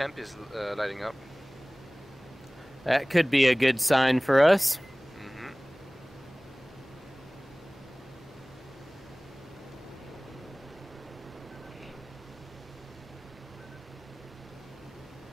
Temp is uh, lighting up. That could be a good sign for us. hmm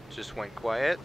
Just went quiet.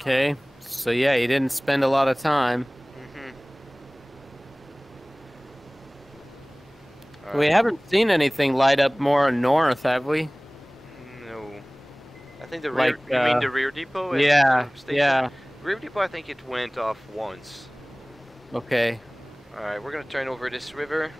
Okay. So yeah, he didn't spend a lot of time. Mm-hmm. We haven't seen anything light up more north, have we? I think the rear. Like, you mean uh, the rear depot? Yeah, yeah. Rear depot. I think it went off once. Okay. All right, we're gonna turn over this river.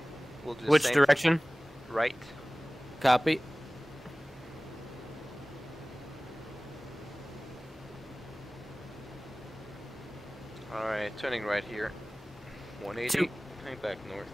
We'll do Which direction? Right. Copy. All right, turning right here. 180. Two. Coming back north.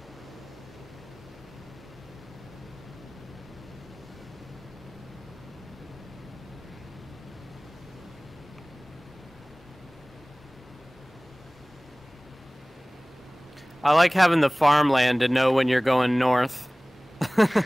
I like having the farmland to know when you're going north. Yeah.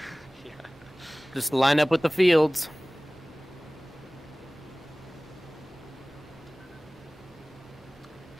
Just line up with the fields.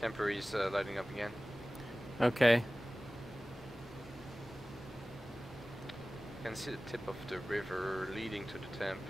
Temporary's uh, lighting up again. Okay. You can see the tip of the river leading to the temp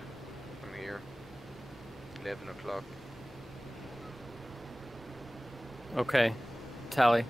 from here. 11 o'clock. Okay. Tally.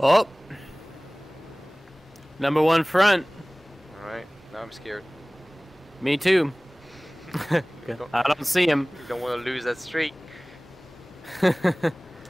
Oh. Number one front. All right, now I'm scared. Me too. Don't- I don't see him. You don't want to lose that streak.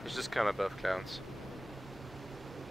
It's just kind of above clouds.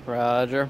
Roger.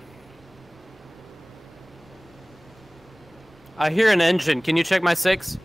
I hear an engine. Can you check my six?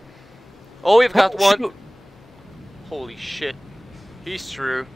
Oh, we've got Oh, one. shoot. Holy shit. He's through.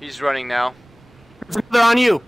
He's running now. They're on you.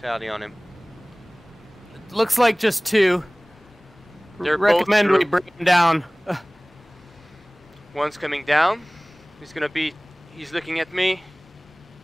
Tally on him. Looks like just two. They're both Recommend we bring him down. One's coming down. He's gonna be. He's looking at me.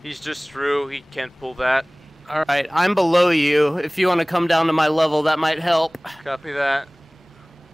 He's just through. He can't pull that. All right, I'm below you. If you want to come down to my level, that might help. Copy that.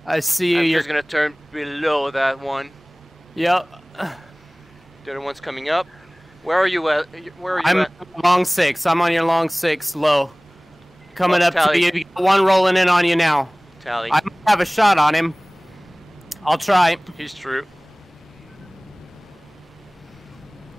I see you. I'm You're. just gonna turn below that one. Yep. The other one's coming up. Where are you at? Where are you I'm at? long six. I'm on your long six, low. Coming Oh, up to tally. you. You got One rolling in on you now. Tally. I might have a shot on him. I'll try. He's true.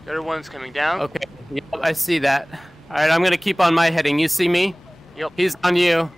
The other one's coming down. Okay. Yep, I see that. All right, I'm gonna keep on my heading. You see me? Yep. He's on you.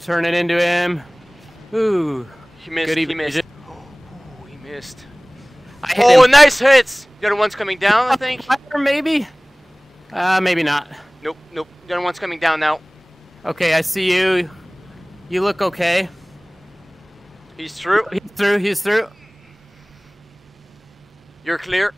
Turn it into him. Ooh. He missed. Good he missed. Oh, he missed. I hit Oh, him. nice hits! The other one's coming down, I think. Fire, maybe? Uh, maybe not. Nope, nope. The other one's coming down now. Okay, I see you. You look okay. He's through. He's through. He's through. You're clear.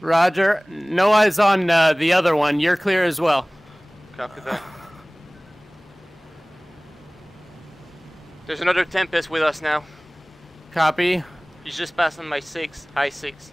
Roger. No eyes on uh, the other one. You're clear as well. Copy that. There's another Tempest with us now. Copy. He's just passing my six, high six.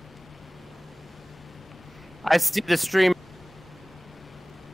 I see the stream.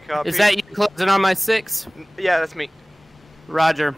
Copy. Is that you closing on my six? Yeah, that's me. Roger.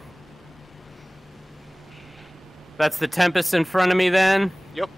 That's the Tempest in front of me then. Yep.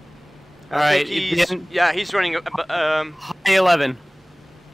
All I right. think he's, yeah, he's running. uh, Um, high 11.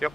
Yep.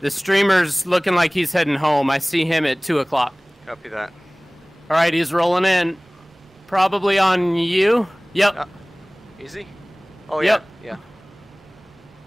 The streamer's looking like he's heading home. I see him at 2 o'clock. copy that. All right, he's rolling in. Probably on you. Yep. Uh, Easy. Oh Yep. yeah, yeah.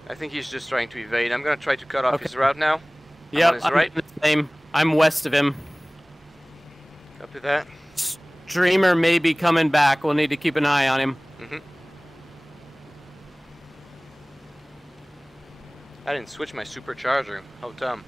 I think he's just trying to evade. I'm gonna try to cut off Okay. his route now. I'm yep. I'm right. the same. I'm west of him. Copy that. Streamer may be coming back. We'll need to keep an eye on him. hmm I didn't switch my supercharger. How dumb.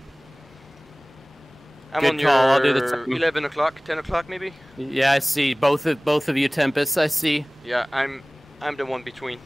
I'm Good on call, I'll do the your 11 o'clock, 10 o'clock maybe. Yeah, I see both of both of you Tempest, I see. Yeah, I'm I'm the one between.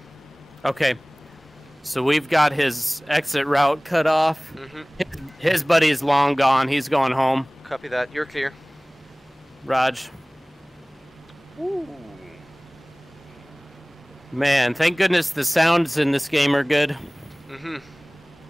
Okay. So we've got his exit route cut off. hmm His, his buddy's long gone. He's going home. Copy that. You're clear. Raj. Ooh. Man, thank goodness the sounds in this game are good. Mm-hmm.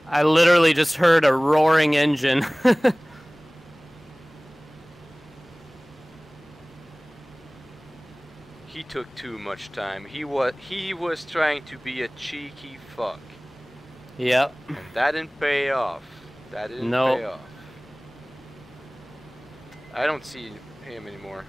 I literally just heard a roaring engine. He took too much time. He was he was trying to be a cheeky fuck, yep. and that didn't pay off. That didn't No. pay off. I don't see him anymore.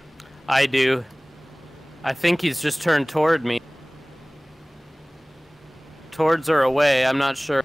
I do. I think he's just turned toward me. Towards or away, I'm not sure.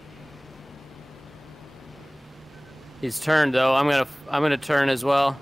He's turned though. I'm gonna I'm gonna turn as well.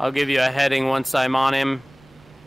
I'll give you a heading once I'm on him.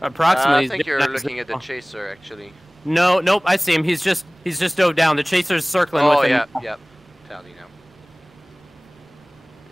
Uh, Approximately. I think you're looking at the chaser actually. No, nope. I see him. He's just he's just dove down. The chaser's circling Oh with him. yeah, yeah. Tally now.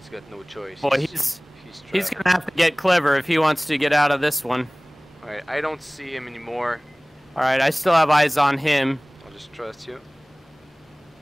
He's got no choice. Boy, he's he's, he's gonna have to get clever if he wants to get out of this one. All right, I don't see him anymore. All right, I still have eyes on him. I'll just trust you.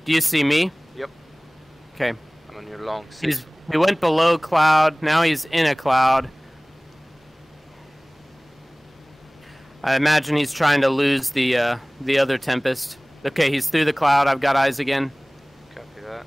Do you see me? Yep. Okay. I'm on your long. He's he went below cloud. Now he's in a cloud. I imagine he's trying to lose the uh, the other tempest. Okay, he's through the cloud. I've got eyes again. Copy that.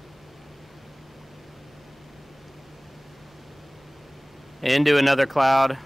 Into another cloud.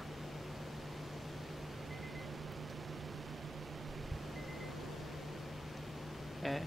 Okay.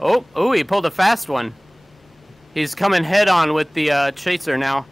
Oh, oh, he pulled a fast one. He's coming head on with the uh, chaser now.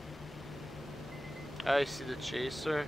I see the chaser.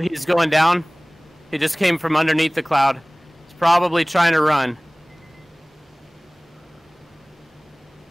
He's going down. He just came from underneath the cloud. He's probably trying to run.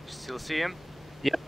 Still see him? Yep.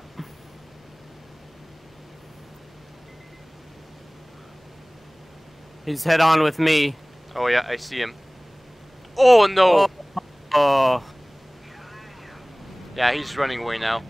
He's head on with me. Oh yeah, I see him. Oh no! Oh, oh. Yeah, he's running away now.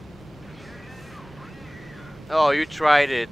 Oh, you tried it.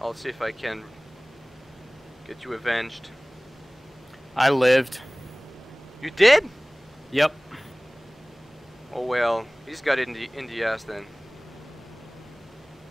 I'll see if I can get you avenged. I lived. You did? Yep. Oh well, he's got it in the in the ass then.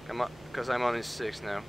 Come on, cause I'm on his six now.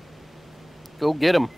Go get him.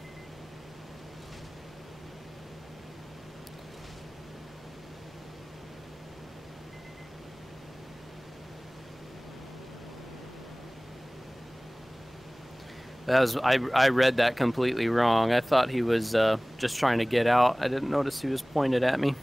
That was I. I read that completely wrong. I thought he was uh, just trying to get out. I didn't notice he was pointed at me.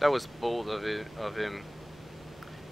That was bold of it of him.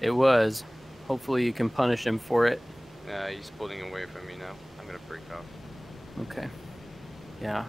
It was. Hopefully, you can punish him for it. Yeah, he's pulling away from me now. I'm gonna break off. Okay. Yeah.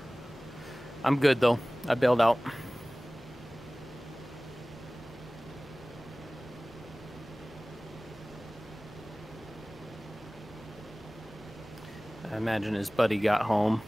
I'm good though. I bailed out. I imagine his buddy got home.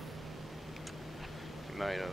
He might have.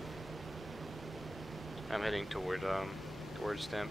I'm heading toward um towards them.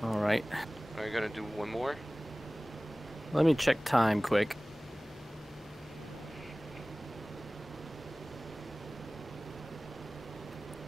All right. Are you gonna do one more? Let me check time quick.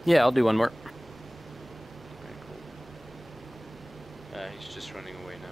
Yeah, I'll do one more. Alright, cool. Uh, he's just running away now.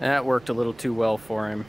That worked a little too well for him.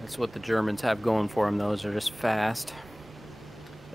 That's what the Germans have going for them, though, they're just fast.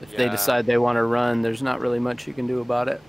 If they decide they want to run, there's not really much you can do about it.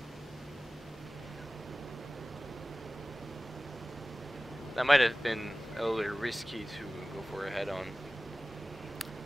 That might have been a little risky to go for a head-on.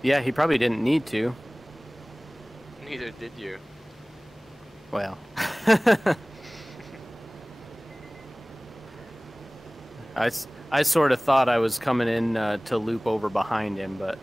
Yeah, he probably didn't need to. Neither did you. Well. I, I sort of thought I was coming in uh, to loop over behind him, but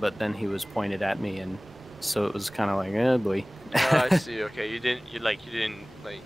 but then he was pointed at me, and so it was kind of like, oh boy. I see. Okay, you didn't. You like you didn't like.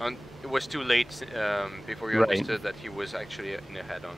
Un- it was too late um, before you Right. understood that he was actually in a head-on.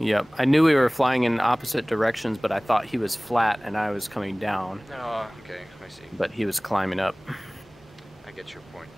Yep. I knew we were flying in opposite directions, but I thought he was flat and I was coming down, Oh, okay. I see. but he was climbing up. I get your point.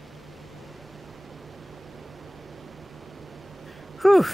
Whew.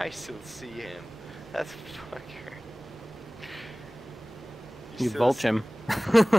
I still see him. That's fucker. You still vulch him. I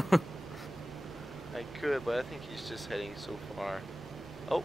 could, but I think he's just heading so far. Oh,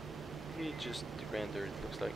he just rendered, it looks like.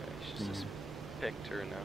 Yeah, he's just a Hmm. specter now.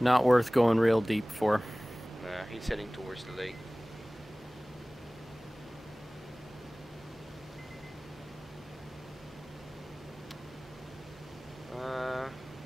Not worth going real deep for. Nah, he's heading towards the lake.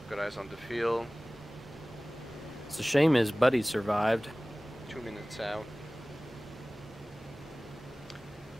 Got eyes on the field. It's a shame his buddy survived. Two minutes out.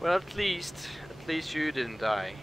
Well, at least, at least you didn't die.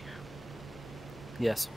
Yes.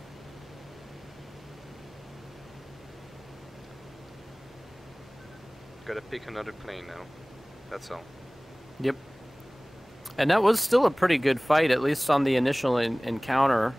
Gotta pick another plane now. That's all. Yep. And that was still a pretty good fight, at least on the initial en- encounter.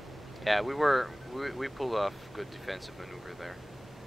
Yeah, we were we, we pulled off good defensive maneuver there.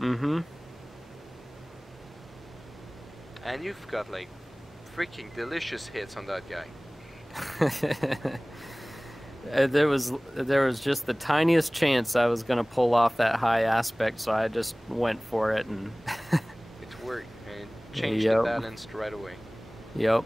Mm-hmm. And you've got like freaking delicious hits on that guy. Uh, there was there was just the tiniest chance I was gonna pull off that high aspect, so I just went for it and It worked and changed Yep. the balance right away. yep.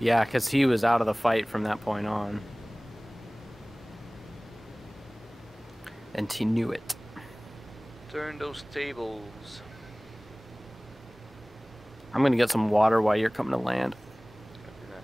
Yeah, because he was out of the fight from that point on. And he knew it. Turn those tables. I'm gonna get some water while you're coming to land. Copy that.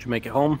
Did you make it home?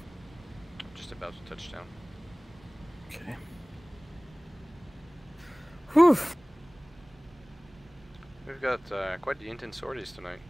I'm just about to touch down. Okay. Whew. We've got uh, quite the intense sorties tonight.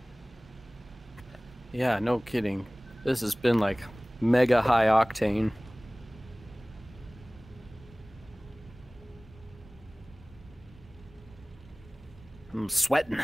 Yeah, no kidding. This has been like mega high octane. I'm sweating.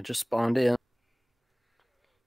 I just spawned in.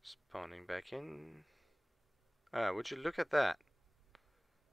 Spawning back in. Ah, would you look at that?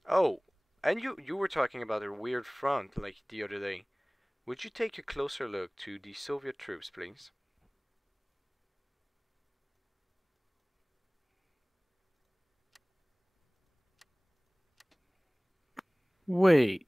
Oh, and you you were talking about a weird front like the other day. Would you take a closer look to the Soviet troops, please? Wait.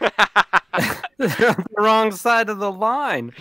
They're on the wrong side of the line.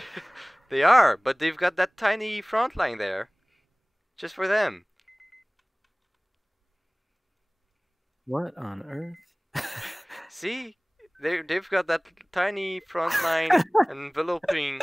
They are, but they've got that tiny front line there. Just for them. What on earth? See? They they've got that tiny front line enveloping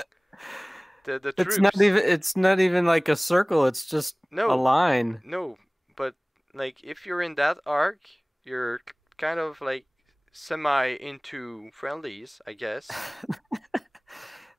the the troops. It's not even it's not even like a circle, it's just no, a line. No, but like if you're in that arc, you're kind of like semi into friendlies, I guess.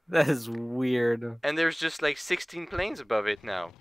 That is weird. and there's just like 16 planes above it now.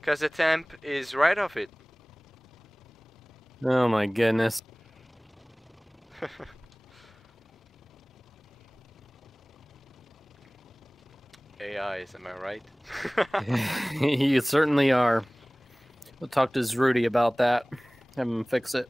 Cause the temp is right off it. Oh my goodness. AIs, am I right? you certainly are. We'll talk to Zruty about that. Have him fix it.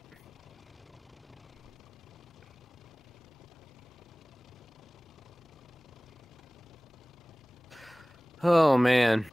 Oh man.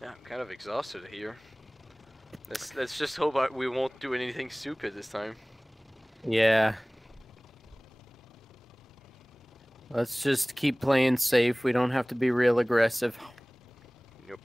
Yeah, I'm kind of exhausted here. Let's let's just hope I, we won't do anything stupid this time. Yeah. Let's just keep playing safe. We don't have to be real aggressive. Yep.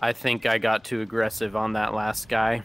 I think I got too aggressive on that last guy.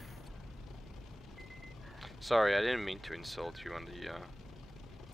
Sorry, I didn't mean to insult you on the uh,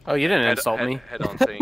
Oh, you didn't head, insult head, me. head-on thing.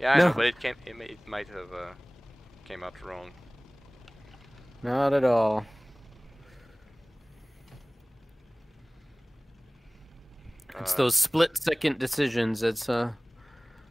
Yeah, I No. know, but it can it, it might have uh, came out wrong. Not at all. It's Uh, those split second decisions. It's uh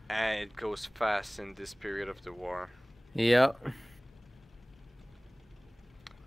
And it goes fast in this period of the war. yep.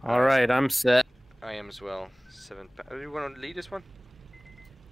All right, I'm set. I am as well. Seven. Oh, you want to lead this one?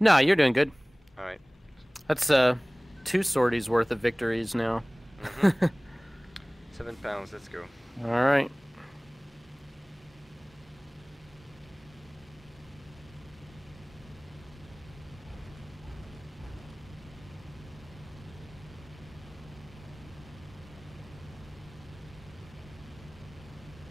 No, you're doing good. All right. That's uh two sorties worth of victories now. Mhm. Seven pounds. Let's go. All right.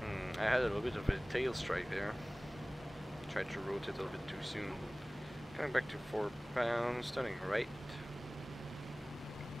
Hmm, I had a little bit of a tail strike there. Tried to rotate a little bit too soon. Coming back to four pounds, turning right.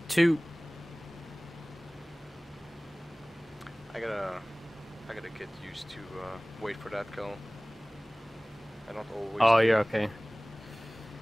Two. I gotta, I gotta get used to uh, wait for that call. I don't always. Oh, do. you're okay.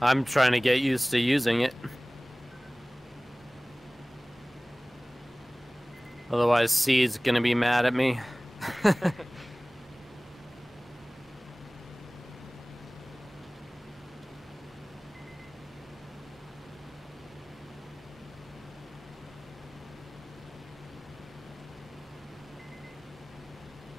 I'm trying to get used to using it. Otherwise, C's gonna be mad at me.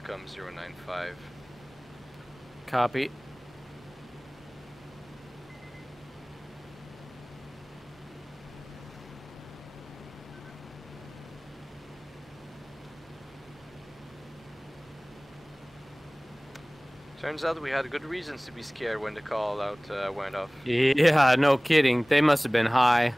Let's come 095. Copy. Turns out we had good reasons to be scared when the call out uh, went off. Yeah, no kidding. They must have been high.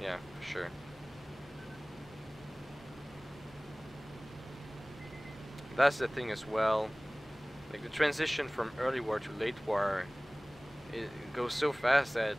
Yeah, for sure. That's the thing as well. Like the transition from early war to late war, it, goes so fast that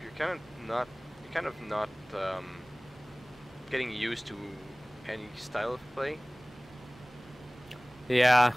you're kind of not, you're kind of not um, getting used to any style of play. Yeah.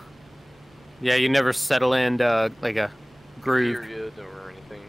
Yeah, you never settle into like a groove. period or anything.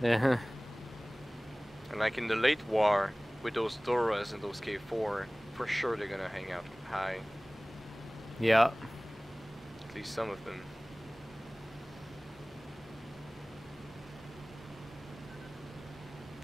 Yeah. And like in the late war, with those Doras and those K4, for sure they're gonna hang out high. Yeah. At least some of them.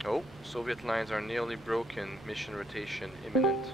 Oh, Soviet lines are nearly broken. Mission rotation imminent.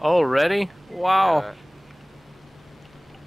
Already? Wow. Yeah.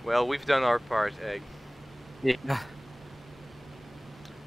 well, we've done our part, Egg. Yeah.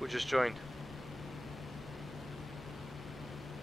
Who just joined?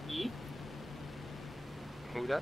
Me? Who that?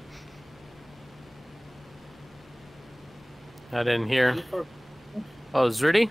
I didn't hear. Me for- Oh, Zruty?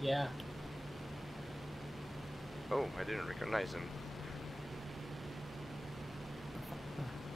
Yeah. Oh, I didn't recognize him.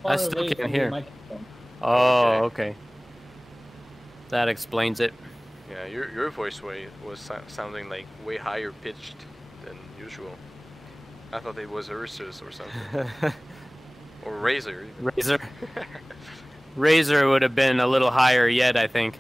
I still can't from hear. Oh, oh, Okay. okay. That explains it. Yeah, your your voice way was sounding like way higher pitched than usual. I thought it was Ursus or something, or Razor. even. Razor. Razor would have been a little higher yet, I think.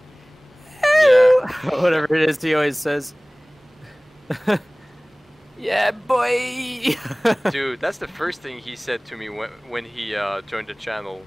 Yeah. Whatever it is he always says. yeah, boy. Dude, that's the first thing he said to me when when he uh, joined the channel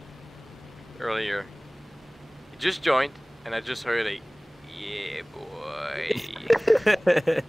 earlier. He just joined, and I just heard a "Yeah, boy."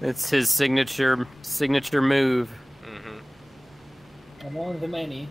It's his signature signature move. Mm-hmm. Among the many.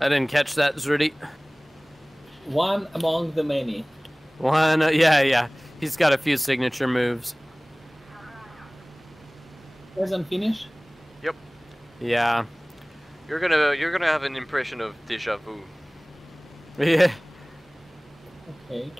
I didn't catch that, Zruty. One among the many. One, uh, yeah, yeah. He's got a few signature moves. Doesn't finish. Yep. Yeah, You're gonna you're gonna have an impression of deja vu. yeah. Okay.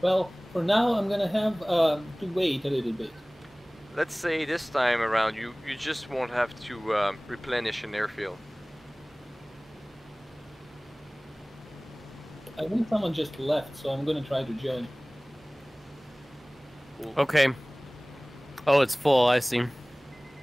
Well, for now, I'm gonna have um, to wait a little bit. Let's say this time around you you just won't have to um, replenish an airfield. I think someone just left, so I'm gonna try to join. Okay. Oh, it's full. I see.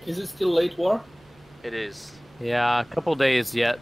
Is it still late war? It is. Yeah, a couple days yet.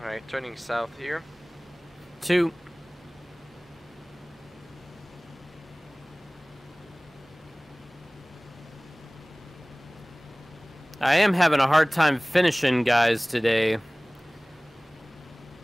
All right, turning south here. Two. I am having a hard time finishing guys today.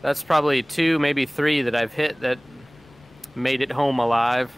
That's probably two, maybe three that I've hit that made it home alive.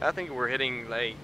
I think we're hitting like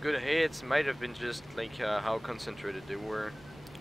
good hits. Might have been just like uh, how concentrated they were.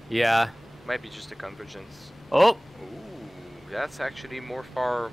Yeah. Might be just a convergence. Oh, Ooh, that's actually more far.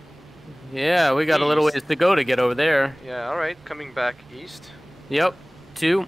yeah, we got a little ways to go to get over there. Yeah, all right, coming back east. Yep, two.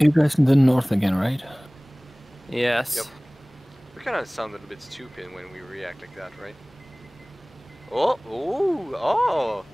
You guys in the north again, right? Yes. Yep. We kind of sound a little bit stupid when we react like that, right? Oh, ooh, oh.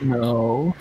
No.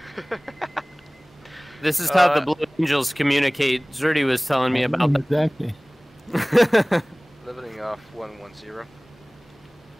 this is how the Uh, Blue Angels communicate. Zruty was telling me about exactly. that. Leveling off 110.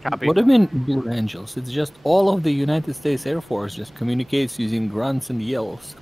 Copy. What do you mean Blue Angels? It's just all of the United States Air Force just communicates using grunts and yells.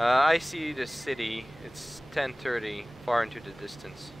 Uh, I see the city. It's 10:30, far into the distance.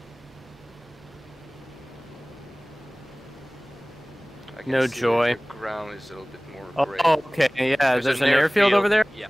I can No see joy. The ground is a little bit more Oh, gray. okay. Yeah, there's, an, airfield, over there. Yeah.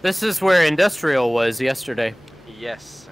This is where industrial was yesterday. Yes.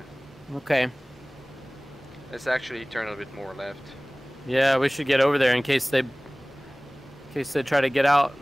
Okay. Let's actually turn a little bit more left. Yeah, we should get over there in case they, in case they try to get out.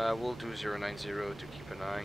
Uh, we'll do 090 to keep an eye.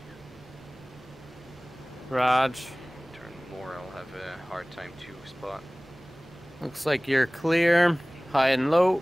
Raj, Turn more, I'll have a hard time to spot. looks like you're clear. High and low.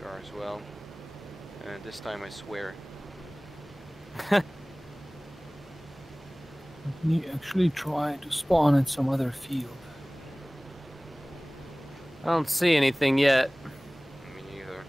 You are as well. And this time I swear. Let me actually try to spawn in some other field. I don't see anything yet. Me neither.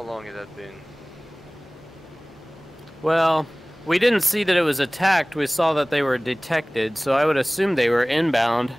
How long has that been? Well, we didn't see that it was attacked. We saw that they were detected, so I would assume they were inbound.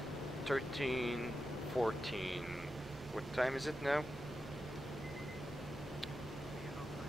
13, 14. What time is it now?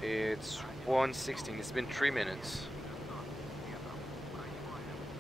It's 116. It's been 3 minutes.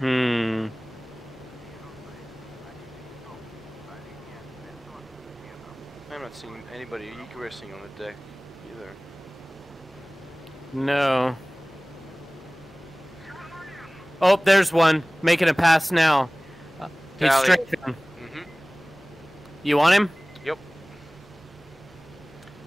Hmm. I'm not seeing anybody egressing on the deck either. No. Oh, there's one making a pass now. Uh, He's Tally. strafing. Mm-hmm. You want him? Yep.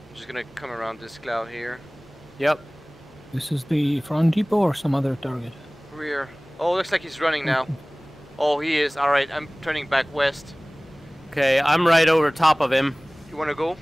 I'm just gonna come around this cloud here. Yep. This is the front depot or some other target? Rear. Oh, looks like he's running now. Oh, he is. All right, I'm turning back west. Okay, I'm right over top of him. You wanna go?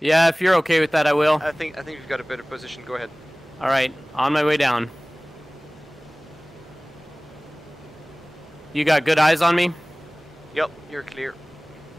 Yeah, if you're okay with that, I will. I think I think we've got a better position. Go ahead. All right, on my way down. You got good eyes on me? Yep, you're clear.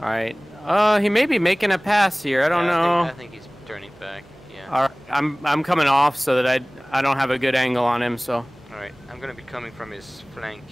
All right. Uh, he may be making a pass here. I don't Yeah, know. I think, I think he's turning back. Yeah. All right, I'm I'm coming off so that I I don't have a good angle on him. So All right, I'm gonna be coming from his flank.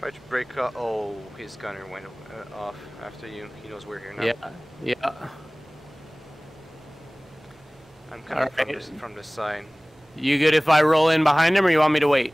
Try to break up. Oh, his gunner went uh, off after you. He knows we're here now. yeah, yeah. I'm coming from, Alright. this, from the side. You good if I roll in behind him, or you want me to wait?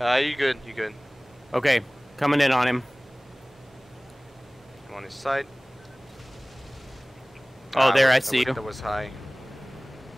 Uh, you good? You good? Okay, coming in on him. I'm on his side. Oh, Ah, there, I see you. That was high.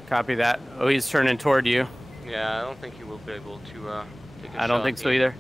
Copy that. Oh, he's turning toward you. Yeah, I don't think he will be able to uh, take a I don't think so either.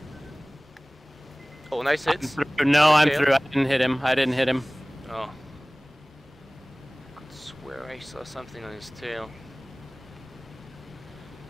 Oh, nice I'm hits. through. No, I'm Tail? through. I didn't hit him. I didn't hit him. Oh. Could swear I saw something on his tail.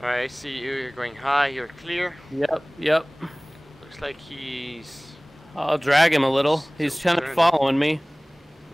Alright, I see you. You're going high. You're clear. Yep, yep. Looks like he's. I'll drag him a little. He's kind of following me.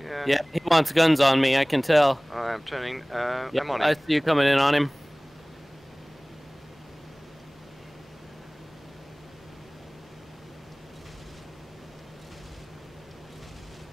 Yeah. Yeah, he wants guns on me. I can tell. Alright, I'm turning. Uh, Yep, I'm on it. I see you coming in on him.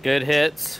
Good hits.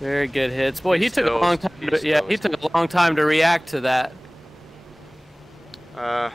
Very good hits. Boy, he He's took a long time. To, yeah, he took a long time to react to that. Uh,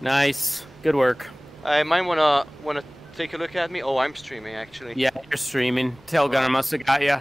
Nice. Good work. I might wanna wanna take a look at me. Oh, I'm streaming actually. Yeah, you're streaming. Tail gunner must have got you.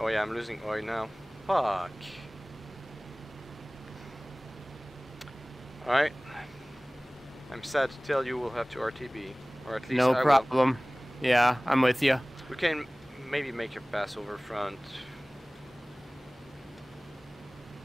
Oh yeah, I'm losing oil now. Fuck. Alright. I'm sad to tell you we'll have to RTB. Or at least No I will. problem. Yeah, I'm with you. We can maybe make a pass over front.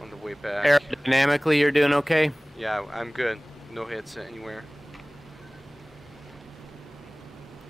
On the way back. Aerodynamically, you're doing okay. Yeah, I'm good. No hits anywhere.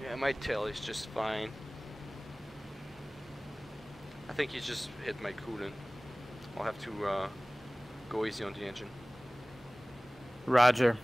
Yeah, my tail is just fine. I think he just hit my coolant. I'll have to uh, go easy on the engine. Roger.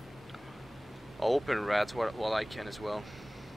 I'll open rats while, while I can as well.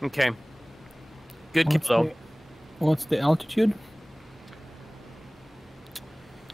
Okay. Good kill, though. What's the altitude?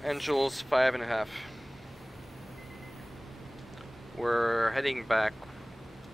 Angels five and a half. We're heading back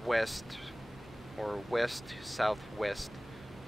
west or west southwest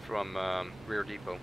from um, rear depot.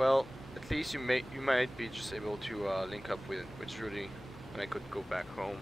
Well, at least you may you might be just able to uh, link up with with Rudy, and I could go back home.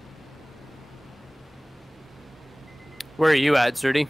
Where are you at, Zruty?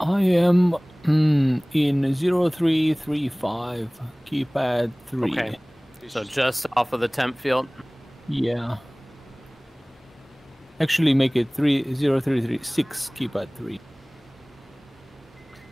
I am mm, in 0335, keypad 3. Okay. So just- just off of the temp field. Yeah. Actually, make it 30336, keypad 3.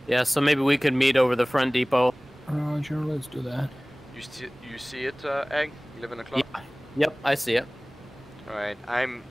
Yeah, so maybe we could meet over the front depot. Roger, let's do that. you see you see it, uh, Egg? Eleven o'clock. Yeah. Yep, I see it. All right, I'm.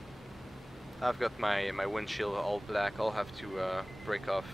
I've got my my windshield all black. I'll have to uh, break off.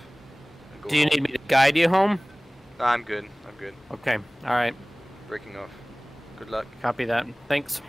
And go Do you home. need me to guide you home? I'm good. I'm good. Okay. All right. Breaking off. Good luck. Copy that. Thanks.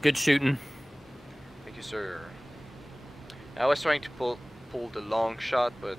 Good shooting. Thank you, sir. I was trying to pull pull the long shot, but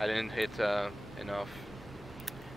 I didn't hit uh, enough.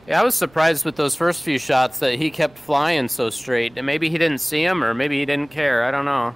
Yeah, I was surprised with those first few shots that he kept flying so straight. And maybe he didn't see him, or maybe he didn't care. I don't know.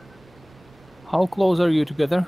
How close are you together?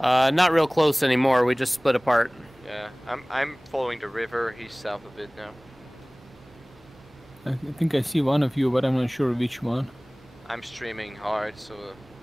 Uh, not real close anymore. We just split apart. Yeah, I'm I'm following the river. He's south of it now. I think I see one of you, but I'm not sure which one. I'm streaming hard, so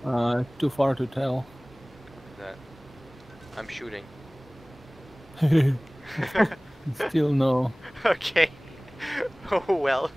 Uh, too far to tell. that I'm shooting. Still no. okay. oh well.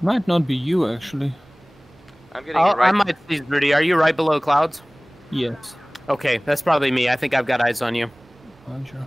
Might not be you, actually. I'm getting I'll, oh, right. I might see Rudy. Are you right below clouds? Yes. Okay, that's probably me. I think I've got eyes on you. Roger.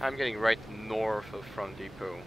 I'm getting right north of Front Depot.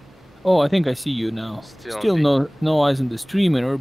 Oh, I think I see you now. Still Still, no no eyes on the streamer.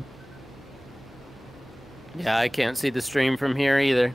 Yeah, I can't see the stream from here either.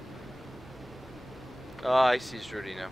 Oh, I see Rudy now.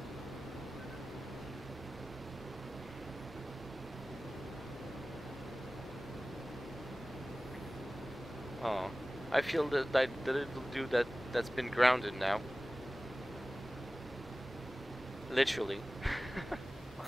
Oh, I feel that that the little dude that that's been grounded now. Literally.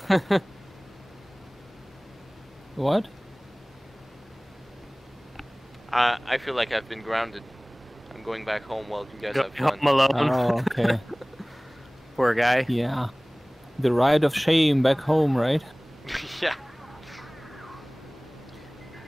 What? Uh, I feel like I've been grounded. I'm going back home while you guys Go have fun. home alone. Oh, okay. Poor guy. yeah. The ride of shame back home, right? yeah.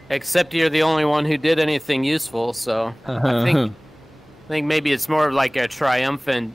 Except you're the only one who did anything useful, so I think I think maybe it's more of like a triumphant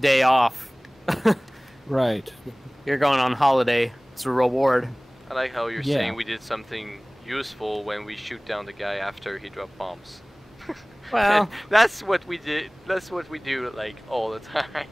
day off. right. You're going on holiday. It's a reward. I like how you're Yeah. saying we did something useful when we shoot down the guy after he dropped bombs. Well, that's what we did. That's what we do like all the time.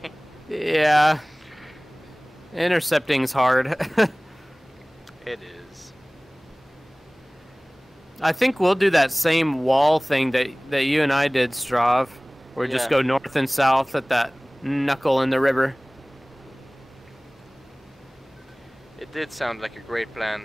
Yeah. Intercepting's hard. it is. I think we'll do that same wall thing that that you and I did, Strav. Where we just go north and south at that knuckle in the river. It did sound like a great plan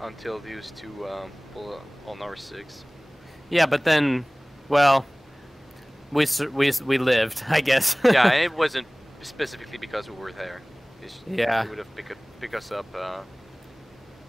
until they used to um, pull on our six. Yeah, but then, well, we we we lived, I guess. yeah, it wasn't specifically because we were there. It's, Yeah. They would have picked pick us up uh,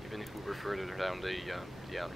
even if we were further down the uh, the alley.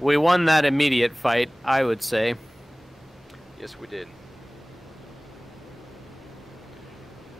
we won that immediate fight, I would say. Yes, we did.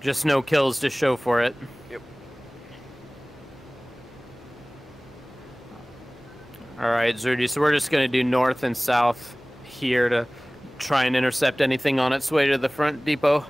Just no kills to show for it. Yep. All right, Zruty. So we're just gonna do north and south here to try and intercept anything on its way to the front depot.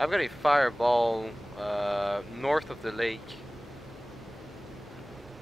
I've got a fireball uh, north of the lake.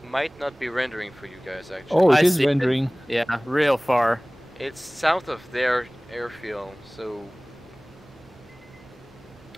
Might not be rendering for you guys actually. Oh, I it is see it. rendering. Yeah, real far. It's south of their airfield, so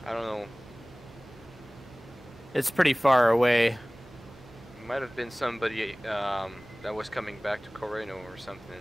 I don't know. It's pretty far away. Might have been somebody um, that was coming back to Coreno or something.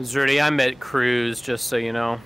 Zruty, I met cruise, just so you know.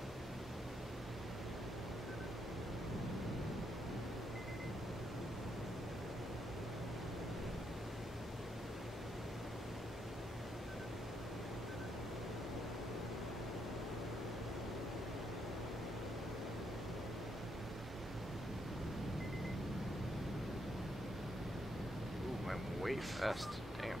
Way fast. Damn.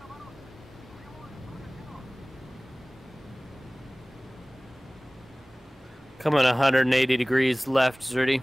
Coming 180 degrees left, Zruty.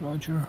Roger.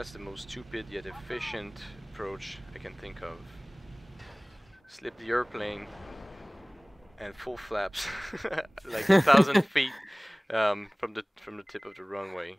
That's the most stupid yet efficient approach I can think of. Slip the airplane and full flaps like a thousand feet um, from the from the tip of the runway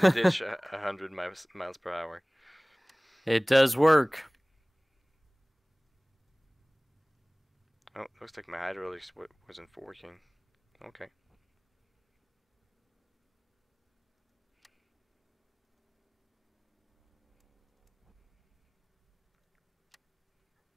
and ditch a, hundred miles miles per hour. It does work. Oh, looks like my hydraulics w- wasn't working. Okay.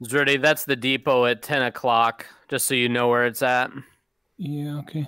Zruty, that's the depot at 10 o'clock, just so you know where it's at. Yeah, okay.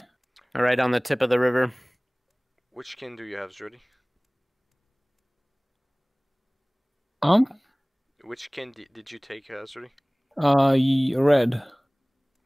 All right, on the tip of the river. Which skin do you have, Jody? Um, Which skin di- did you take, uh, Jody? uh, red.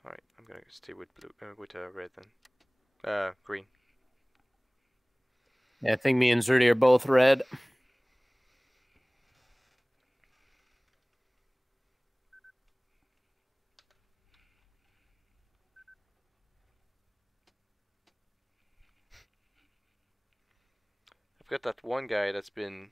All right, I'm gonna stay with blue, uh, with uh, red then. Uh, green. Yeah, I think me and Zruty are both red. I've got that one guy that's been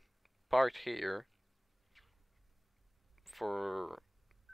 parked here for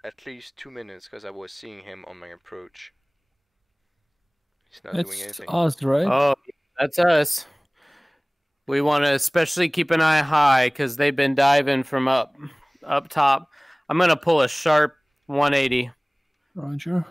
at least two minutes because I was seeing him on my approach. He's not doing That's anything. us, right? Oh, that's us. We want to especially keep an eye high because they've been diving from up up top. I'm gonna pull a sharp 180. Roger.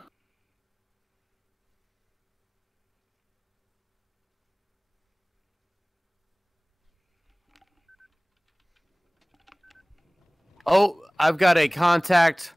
Oh, I've got a contact.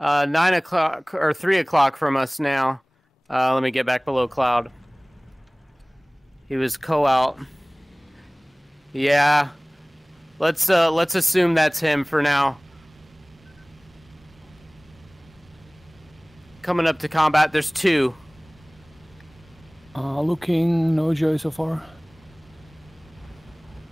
Uh, nine o'clock or three o'clock from us now. Uh, let me get back below cloud. He was co out. Yeah. Let's uh let's assume that's him for now. Coming up to combat, there's two. Uh, looking, no joy so far.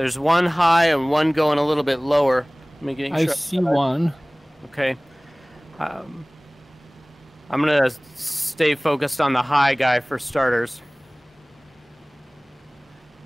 There's one high and one going a little bit lower. Let me get I see one. Okay. Um, I'm gonna stay focused on the high guy for starters.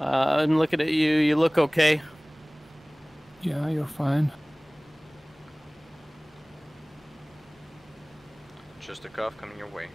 Uh, I'm looking at you. You look okay. Yeah, you're fine. Just a cough coming your way.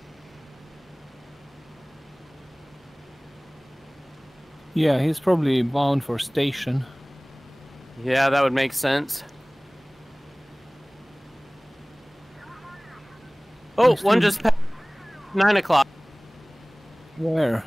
Yeah, he's probably bound for station. Yeah, that would make sense. Oh, Nice one just passed nine o'clock. Where?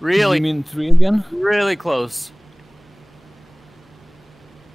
Really, You mean three again? really close.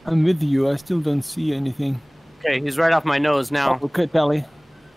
I'm with you. I still don't see anything. Okay, he's right off my nose now. Oh, okay, tally.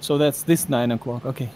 So that's this nine o'clock. Okay.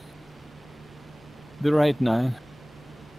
The right nine.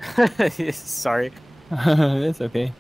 Sorry. it's okay.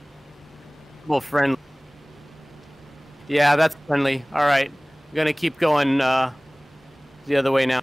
Well, friendly. Yeah, that's friendly. All right, gonna keep going uh, the other way now.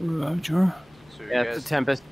Roger. So you Yeah, guys, it's a tempest.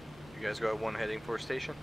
you guys got one heading for station.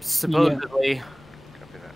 Supposedly, Copy that.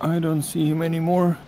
I don't see him anymore.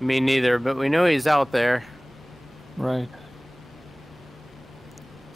me neither. But we know he's out there. Right.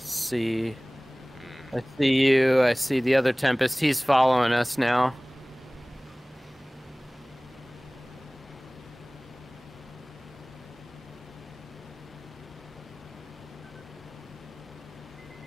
See, I see you. I see the other tempest. He's following us now.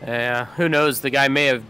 Yeah, who knows? The guy may have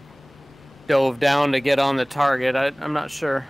dove down to get on the target. I, I'm not sure.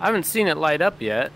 I haven't seen it light up yet.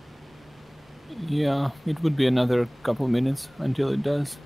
Yeah, it would be another couple minutes until it does.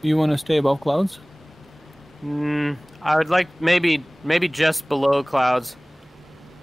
You want to stay above clouds? Mm, I would like maybe maybe just below clouds,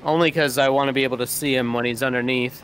only because I want to be able to see him when he's underneath.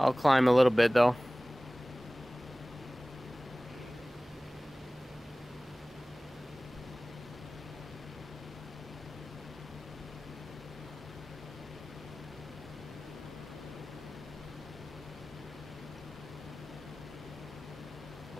I'll climb a little bit though.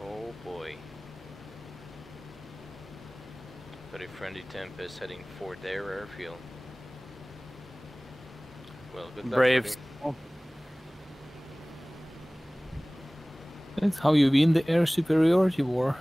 Oh boy. Got a friendly Tempest heading for their airfield. Well, Braves. That's how you win the air superiority war.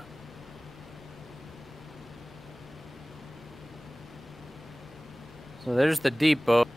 So there's the depot,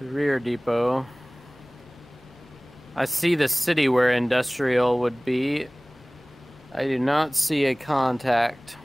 the rear depot. I see the city where industrial would be. I do not see a contact.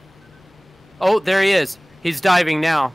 Oh, there he is. He's diving now.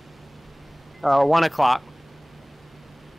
Uh, one o'clock.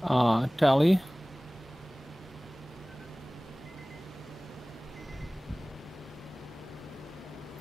Uh, tally.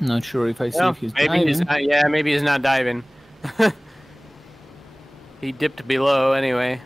Not sure if I see Well, if he's maybe he's diving. not. Yeah, maybe he's not diving. he dipped below anyway.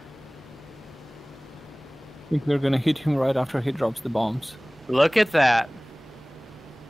I think we're gonna hit him right after he drops the bombs. Look at that.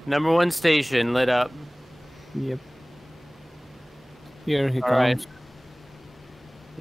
Number one station lit up. Yep. Here he All right.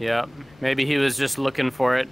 Yep. Maybe he was just looking for it.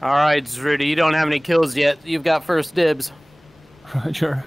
All right, Zruty, you don't have any kills yet. You've got first dibs. Roger.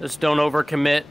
Just don't overcommit.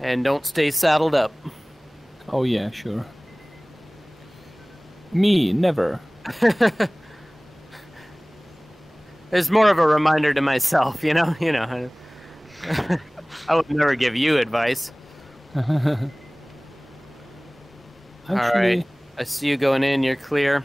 And don't stay saddled up. Oh yeah, sure. Me, never. It's more of a reminder to myself, you know. You know, I would never give you advice. Actually, All right, I see you going in. You're clear.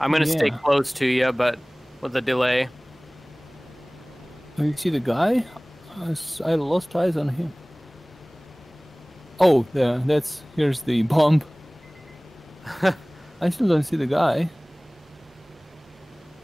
I'm gonna stay close to you, but with a delay. Oh, you see the guy? I lost eyes on him. Oh, yeah, that's here's the bomb. I still don't see the guy.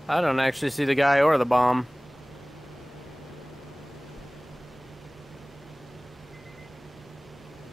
I don't actually see the guy or the bomb.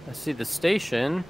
I see the station.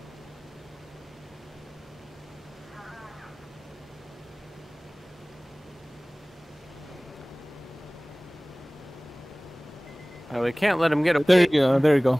Oh, we can't let him get away. There you go. There you go.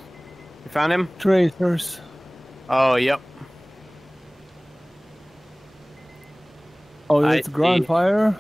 You found him? Tracers. Oh, yep. Oh, it's ground fire.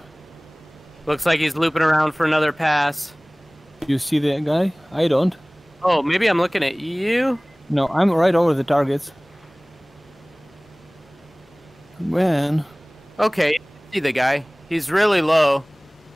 Looks like he's looping around for another pass. You see that guy? I don't. Oh, maybe I'm looking at you? No, I'm right over the targets. Man. Okay, see the guy. He's really low.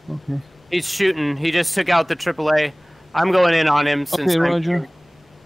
Okay. He's shooting. He just took out the AAA. I'm going in on him since Okay, I'm Roger.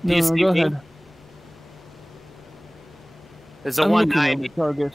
No, no, go me? ahead. There's a I'm looking at 190. the target.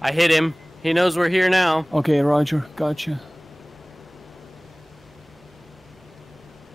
I hit him. He knows we're here now. Okay, Roger. Gotcha.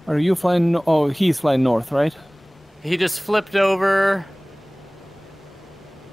Are you flying? Oh, he's flying north, right? He just flipped over.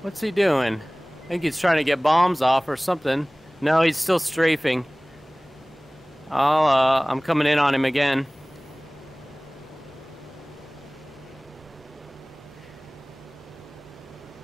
What's he doing? I think he's trying to get bombs off or something. No, he's still strafing. I'll, uh, I'm coming in on him again.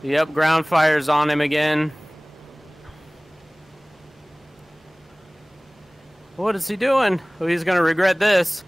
Yep, ground fire's on him again. What is he doing? Oh, he's gonna regret this.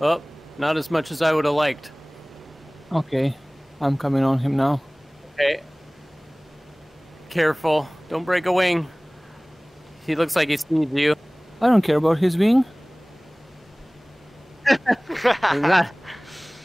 Oh, not as much as I would have liked. Okay. I'm coming on him now. Okay. Careful. Don't break a wing. He looks like he sees you. I don't care about his wing. Not-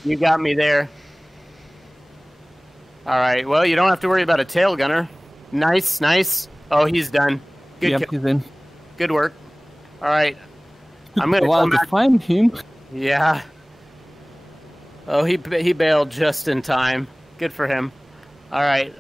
you got me there. Alright, well, you don't have to worry about a tail gunner. Nice, nice. Oh, he's done. Good, yep, kill- he's in. good work. Alright. I'm gonna a while come to find him. Yeah. Oh, he he bailed just in time. Good for him. Alright.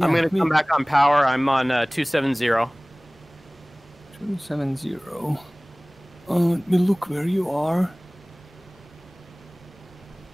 I'm gonna me- come back on power. I'm on uh, 270. Two seven zero. Oh, let me look where you are.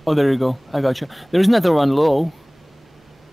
Oh, there you go. I got you. There's another one low.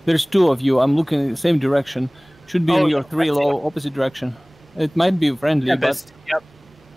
There's two of you. I'm looking in the same direction. Should be Oh, in your three low, opposite direction. It might be friendly, Tempest. Yep.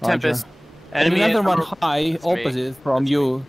but Roger. Tempest. And Enemy another one high, That's me. opposite from That's you.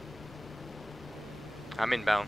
I'm inbound.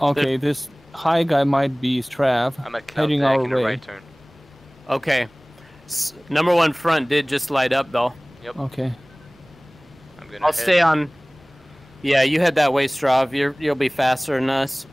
Okay, this high guy might be Strav. I'm at Cloud Heading Deck our in a way. right turn. Okay. S- number one front did just light up though. Yep. Okay. I'm gonna I'll head- stay on. Yeah, you head that way, Strav. You're, you'll be faster than us.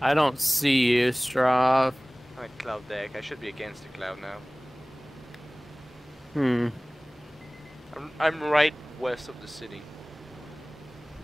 I don't see you, Strav. I'm at Cloud Deck. I should be against the cloud now. Hmm. I'm, I'm right west of the city.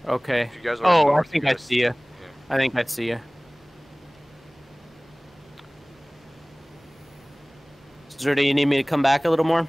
Okay. If you guys are Oh, I think I see you. I think I see you. Zruty, you need me to come back a little more?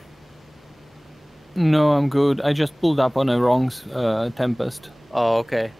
No, I'm good. I just pulled up on a wrong uh, Tempest. Oh, okay.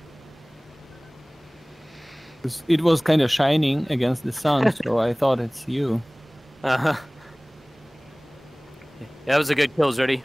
'Cause It was kind of shining against the sun, so I thought it's you. Uh huh. Yeah, that was a good kill, Zruty.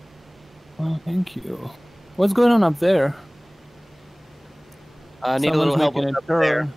Oh, thank you. What's going on up there? I need a Someone's little help making with up there.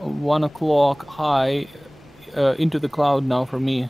One o'clock high uh, into the cloud now for me.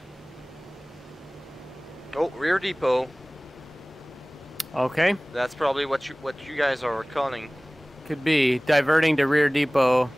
Oh, rear depot. Okay. That's probably what you what you guys are calling. Could be diverting to rear depot.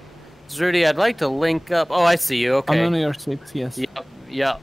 Zruty, I'd like to link up. Oh, I see you. Okay. I'm on your six, yes. Yep. Yep.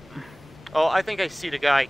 Oh, I think I see the guy.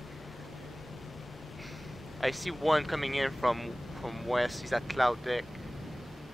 I see one coming in from from west. He's at Cloud Deck.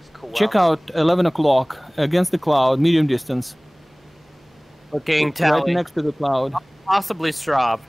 It's cool. Check out 11 o'clock against the cloud, medium distance. Looking Right tally. next to the cloud. Possibly Strav.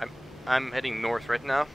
I'm I'm heading north right now.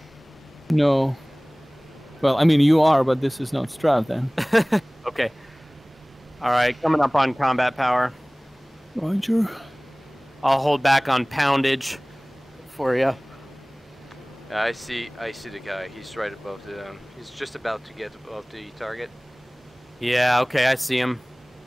No. Well, I mean, you are, but this is not Strav then. Okay. All right, coming up on combat power. Roger. I'll hold back on poundage for you. Yeah, I see. I see the guy. He's right above the. Um, he's just about to get above the target. Yeah, okay, I see him.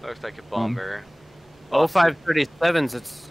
Looks like a bomber. Oh, 0537s, it's...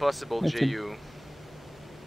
Possible Okay. JU.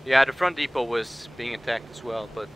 Yeah, the front depot was being attacked as well, but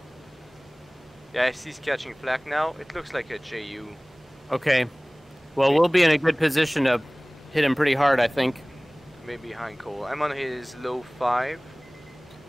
yeah, I see he's catching flak now. It looks like a JU. Okay. Well, we'll be in a good position to hit him pretty hard, I think. Maybe behind Cole. I'm on his low five.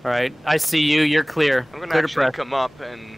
All right, I see you. You're clear. I'm gonna clear to actually press. come up and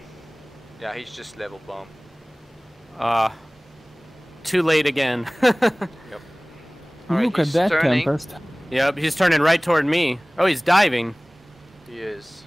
yeah, he's just level bomb. Uh, too late again. Alright, Look at that turning. Tempest. yep, he's turning right toward me. Oh, he's diving. He is.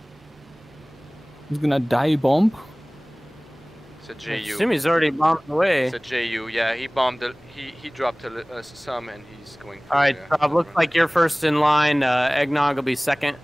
He's gonna die bomb. It's a I JU. assume he's already bombed away. It's a JU. Yeah, he bombed. A, he he dropped a, uh, some, and he's going. For All right, the- Rob, looks like you're first in line. Uh, Eggnog will be second.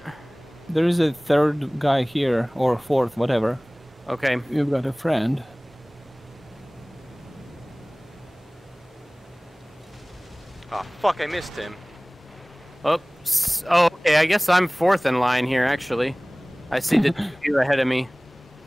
There is a third guy here, or fourth, whatever. Okay. You've got a friend. Ah, fuck! I missed him. Oops. Oh, okay. I guess I'm fourth in line here, actually. I see the two ahead of me.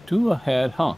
Two ahead, huh?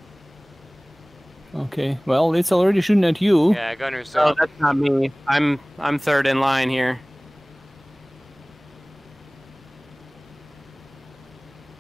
Okay, well, it's already shooting at you. Yeah, gunners Oh, up. that's not me. I'm I'm third in line here.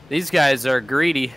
These guys are greedy.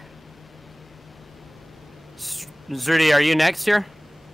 S- Zruty, are you next here?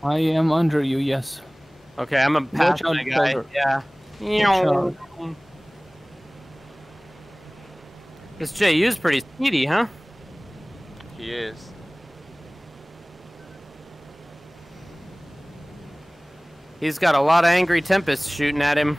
I am under you, yes. Okay, I'm a pass out, my guy. Trevor. Yeah. out. This JU's pretty speedy, huh? He is. He's got a lot of angry tempests shooting at him.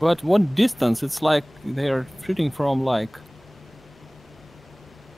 But what distance? It's like they're shooting from like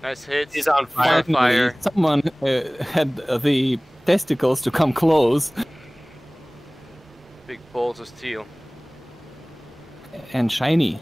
Nice hits. He's on fire. Fire, fire. Someone uh, had uh, the testicles to come close Big balls of steel. and shiny.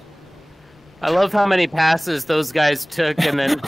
I love how many passes those guys took, and then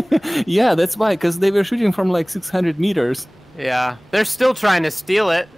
yeah, that's why, because they were shooting from like 600 meters. yeah, they're still trying to steal it.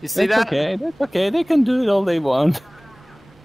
You see that's that? okay. That's okay. They can do it all they want.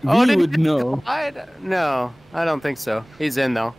Oh, we would know. collide? No, I don't think so. He's in though.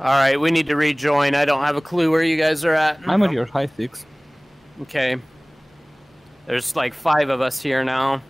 All right, we need to rejoin. I don't have a clue where you guys are at. I'm at your high six. Okay. There's like five of us here now.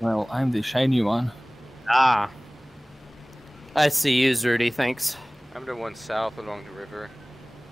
Well, I'm the shiny one. Ah. I see you, Zruty. Thanks. I'm the one south along the river.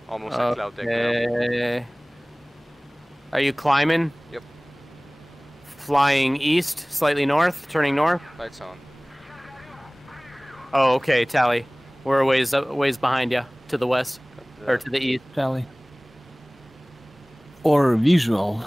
Almost at Cloud Deck now. Okay. Are you climbing? Yep. Flying east, slightly north, turning north. Lights on. Oh, okay, Tally. We're a ways up, ways behind you, to the west the- or to the east. Tally. Or visual.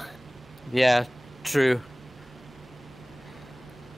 Yeah, true.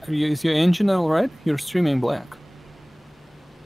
Are you, is your engine alright? You're streaming black.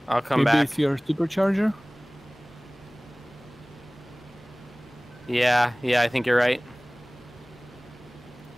I'll come Maybe back. it's your supercharger? Yeah, yeah, I think you're right.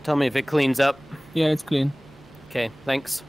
Tell me if it cleans up. Yeah, it's clean. Okay, thanks.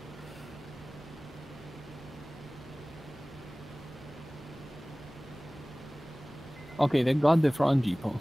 Okay, they got the front depot.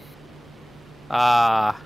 Ah,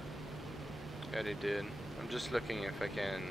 Yeah, they did. I'm just looking if I can.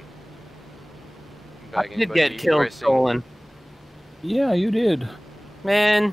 I did get killed pressing. stolen. Yeah, you did. Man,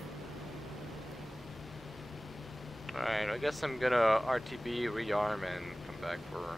Alright, I guess I'm gonna RTB, rearm, and come back for.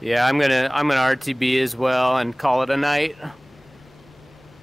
Yeah, I'm gonna I'm gonna RTB as well and call it a night.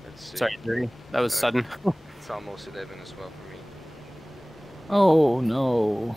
Let's see. Sorry, Zruty. that was Uh, sudden. It's almost 11 as well for me. Oh no.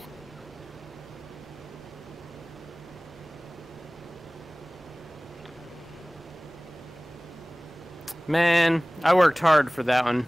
Man, I worked hard for that one.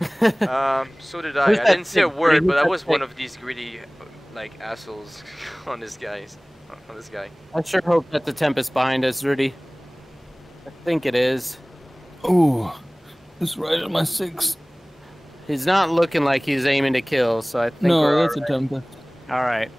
um, so did I. Who's I didn't say a word, but I was one of these greedy, like assholes on this guy's, on this guy. I sure hope that the Tempest behind us, Rudy. I think it is. Oh, it's right at my six. He's not looking like he's aiming to kill, so I think No, we're that's all a Tempest. All right.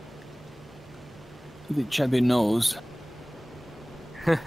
The chubby nose.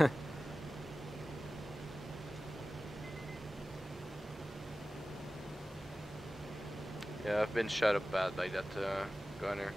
Yeah, I've been shot up bad by that uh, gunner.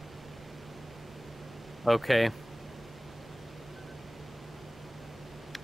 Okay.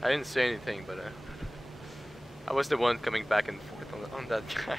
I didn't say anything, but uh, I was the one coming back and forth on, on that guy.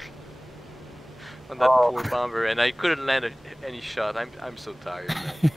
on that Oh. poor bomber, and I couldn't land a, any shot. I'm, I'm so tired.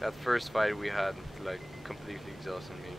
that first fight we had, like, completely exhausted me.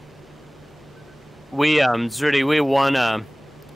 We um Zruty, we won um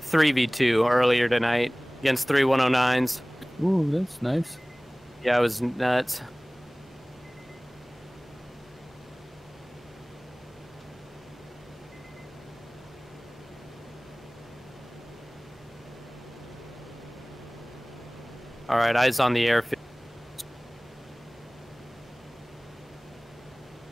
three v two earlier tonight against three one oh nines. Ooh, that's nice. Yeah, it was nuts. All right, eyes on the airfield.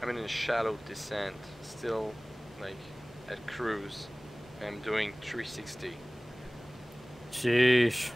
I'm in a shallow descent, still, like, at cruise. I'm doing 360. Sheesh.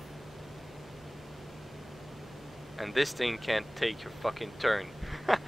And this thing can't take your fucking turn.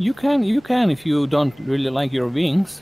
You can, you can if you don't really like your wings.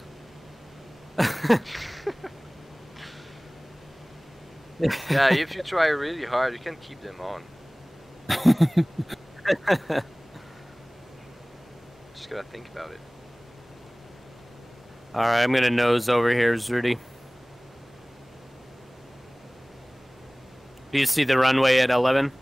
yeah, if you try really hard, you can keep them on. Just gotta think about it. All right, I'm gonna nose over here, Zruty. Do you see the runway at 11?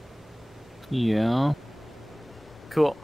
Yeah. Cool.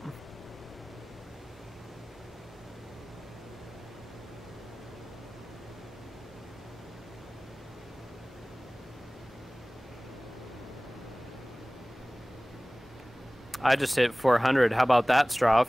I just hit 400. How about that, Strav?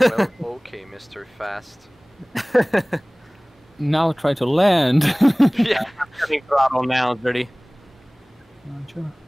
Well, okay, Mr. Fast. Now try to land. yeah. Cutting throttle now, Zruty. Roger.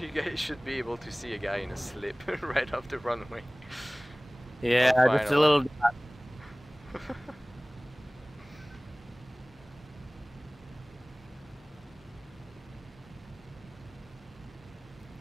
You guys should be able to see a guy in a slip right off the runway. Yeah, Oh, just a little.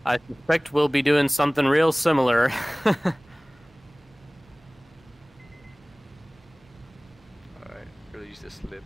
I suspect we'll be doing something real similar. Alright, release the slip.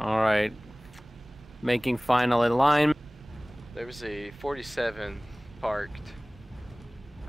All right, making final alignment. There was a 47 parked.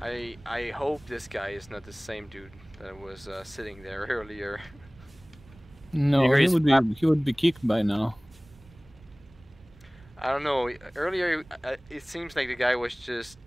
I I hope this guy is not the same dude that was uh, sitting there earlier. No, he would be he would be kicked by now. I don't know. Earlier, uh, it seems like the guy was just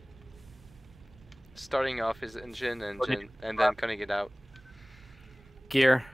starting off his engine and and, and then cutting it out. Gear.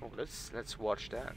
Oh, let's let's watch that.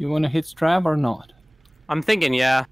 You want to hit Strav or not? I'm thinking, yeah.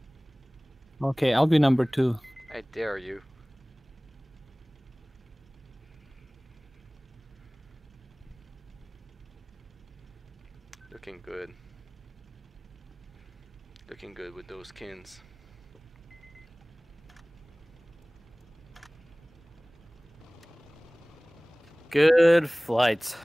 Okay, I'll be number two. I dare you. Looking good. Looking good with those kins. Good flights.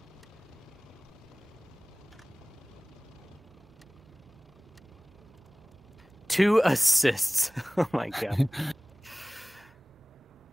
Two assists. Oh my god.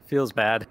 Feels bad.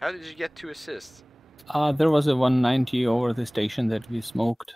How did you get two assists? Uh, there was a 190 over the station that we smoked.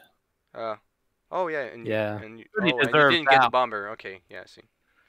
Uh, oh yeah, and Yeah. and you, oh, and you didn't get the bomber. Okay, yeah, I see.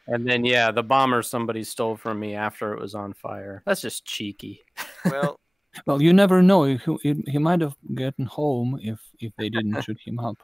And then yeah, the bomber somebody stole from me after it was on fire. That's just cheeky. Well, Well, you never know. He, he, he might have gotten home if if they didn't shoot him up.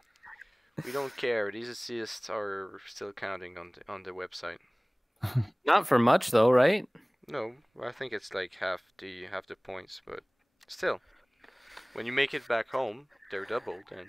We don't care. These assists are still counting on the on the website. Not for much though, right? No, I think it's like half the half the points, but still, when you make it back home, they're doubled, and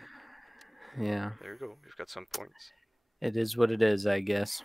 Yeah. there you go. You've got some points. It is what it is, I guess.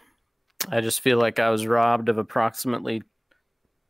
I just feel like I was robbed of approximately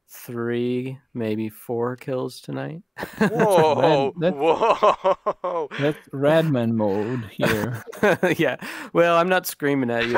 three, maybe four kills tonight. Whoa! that's- Whoa! That's Radman mode here. yeah. Well, I'm not screaming at you.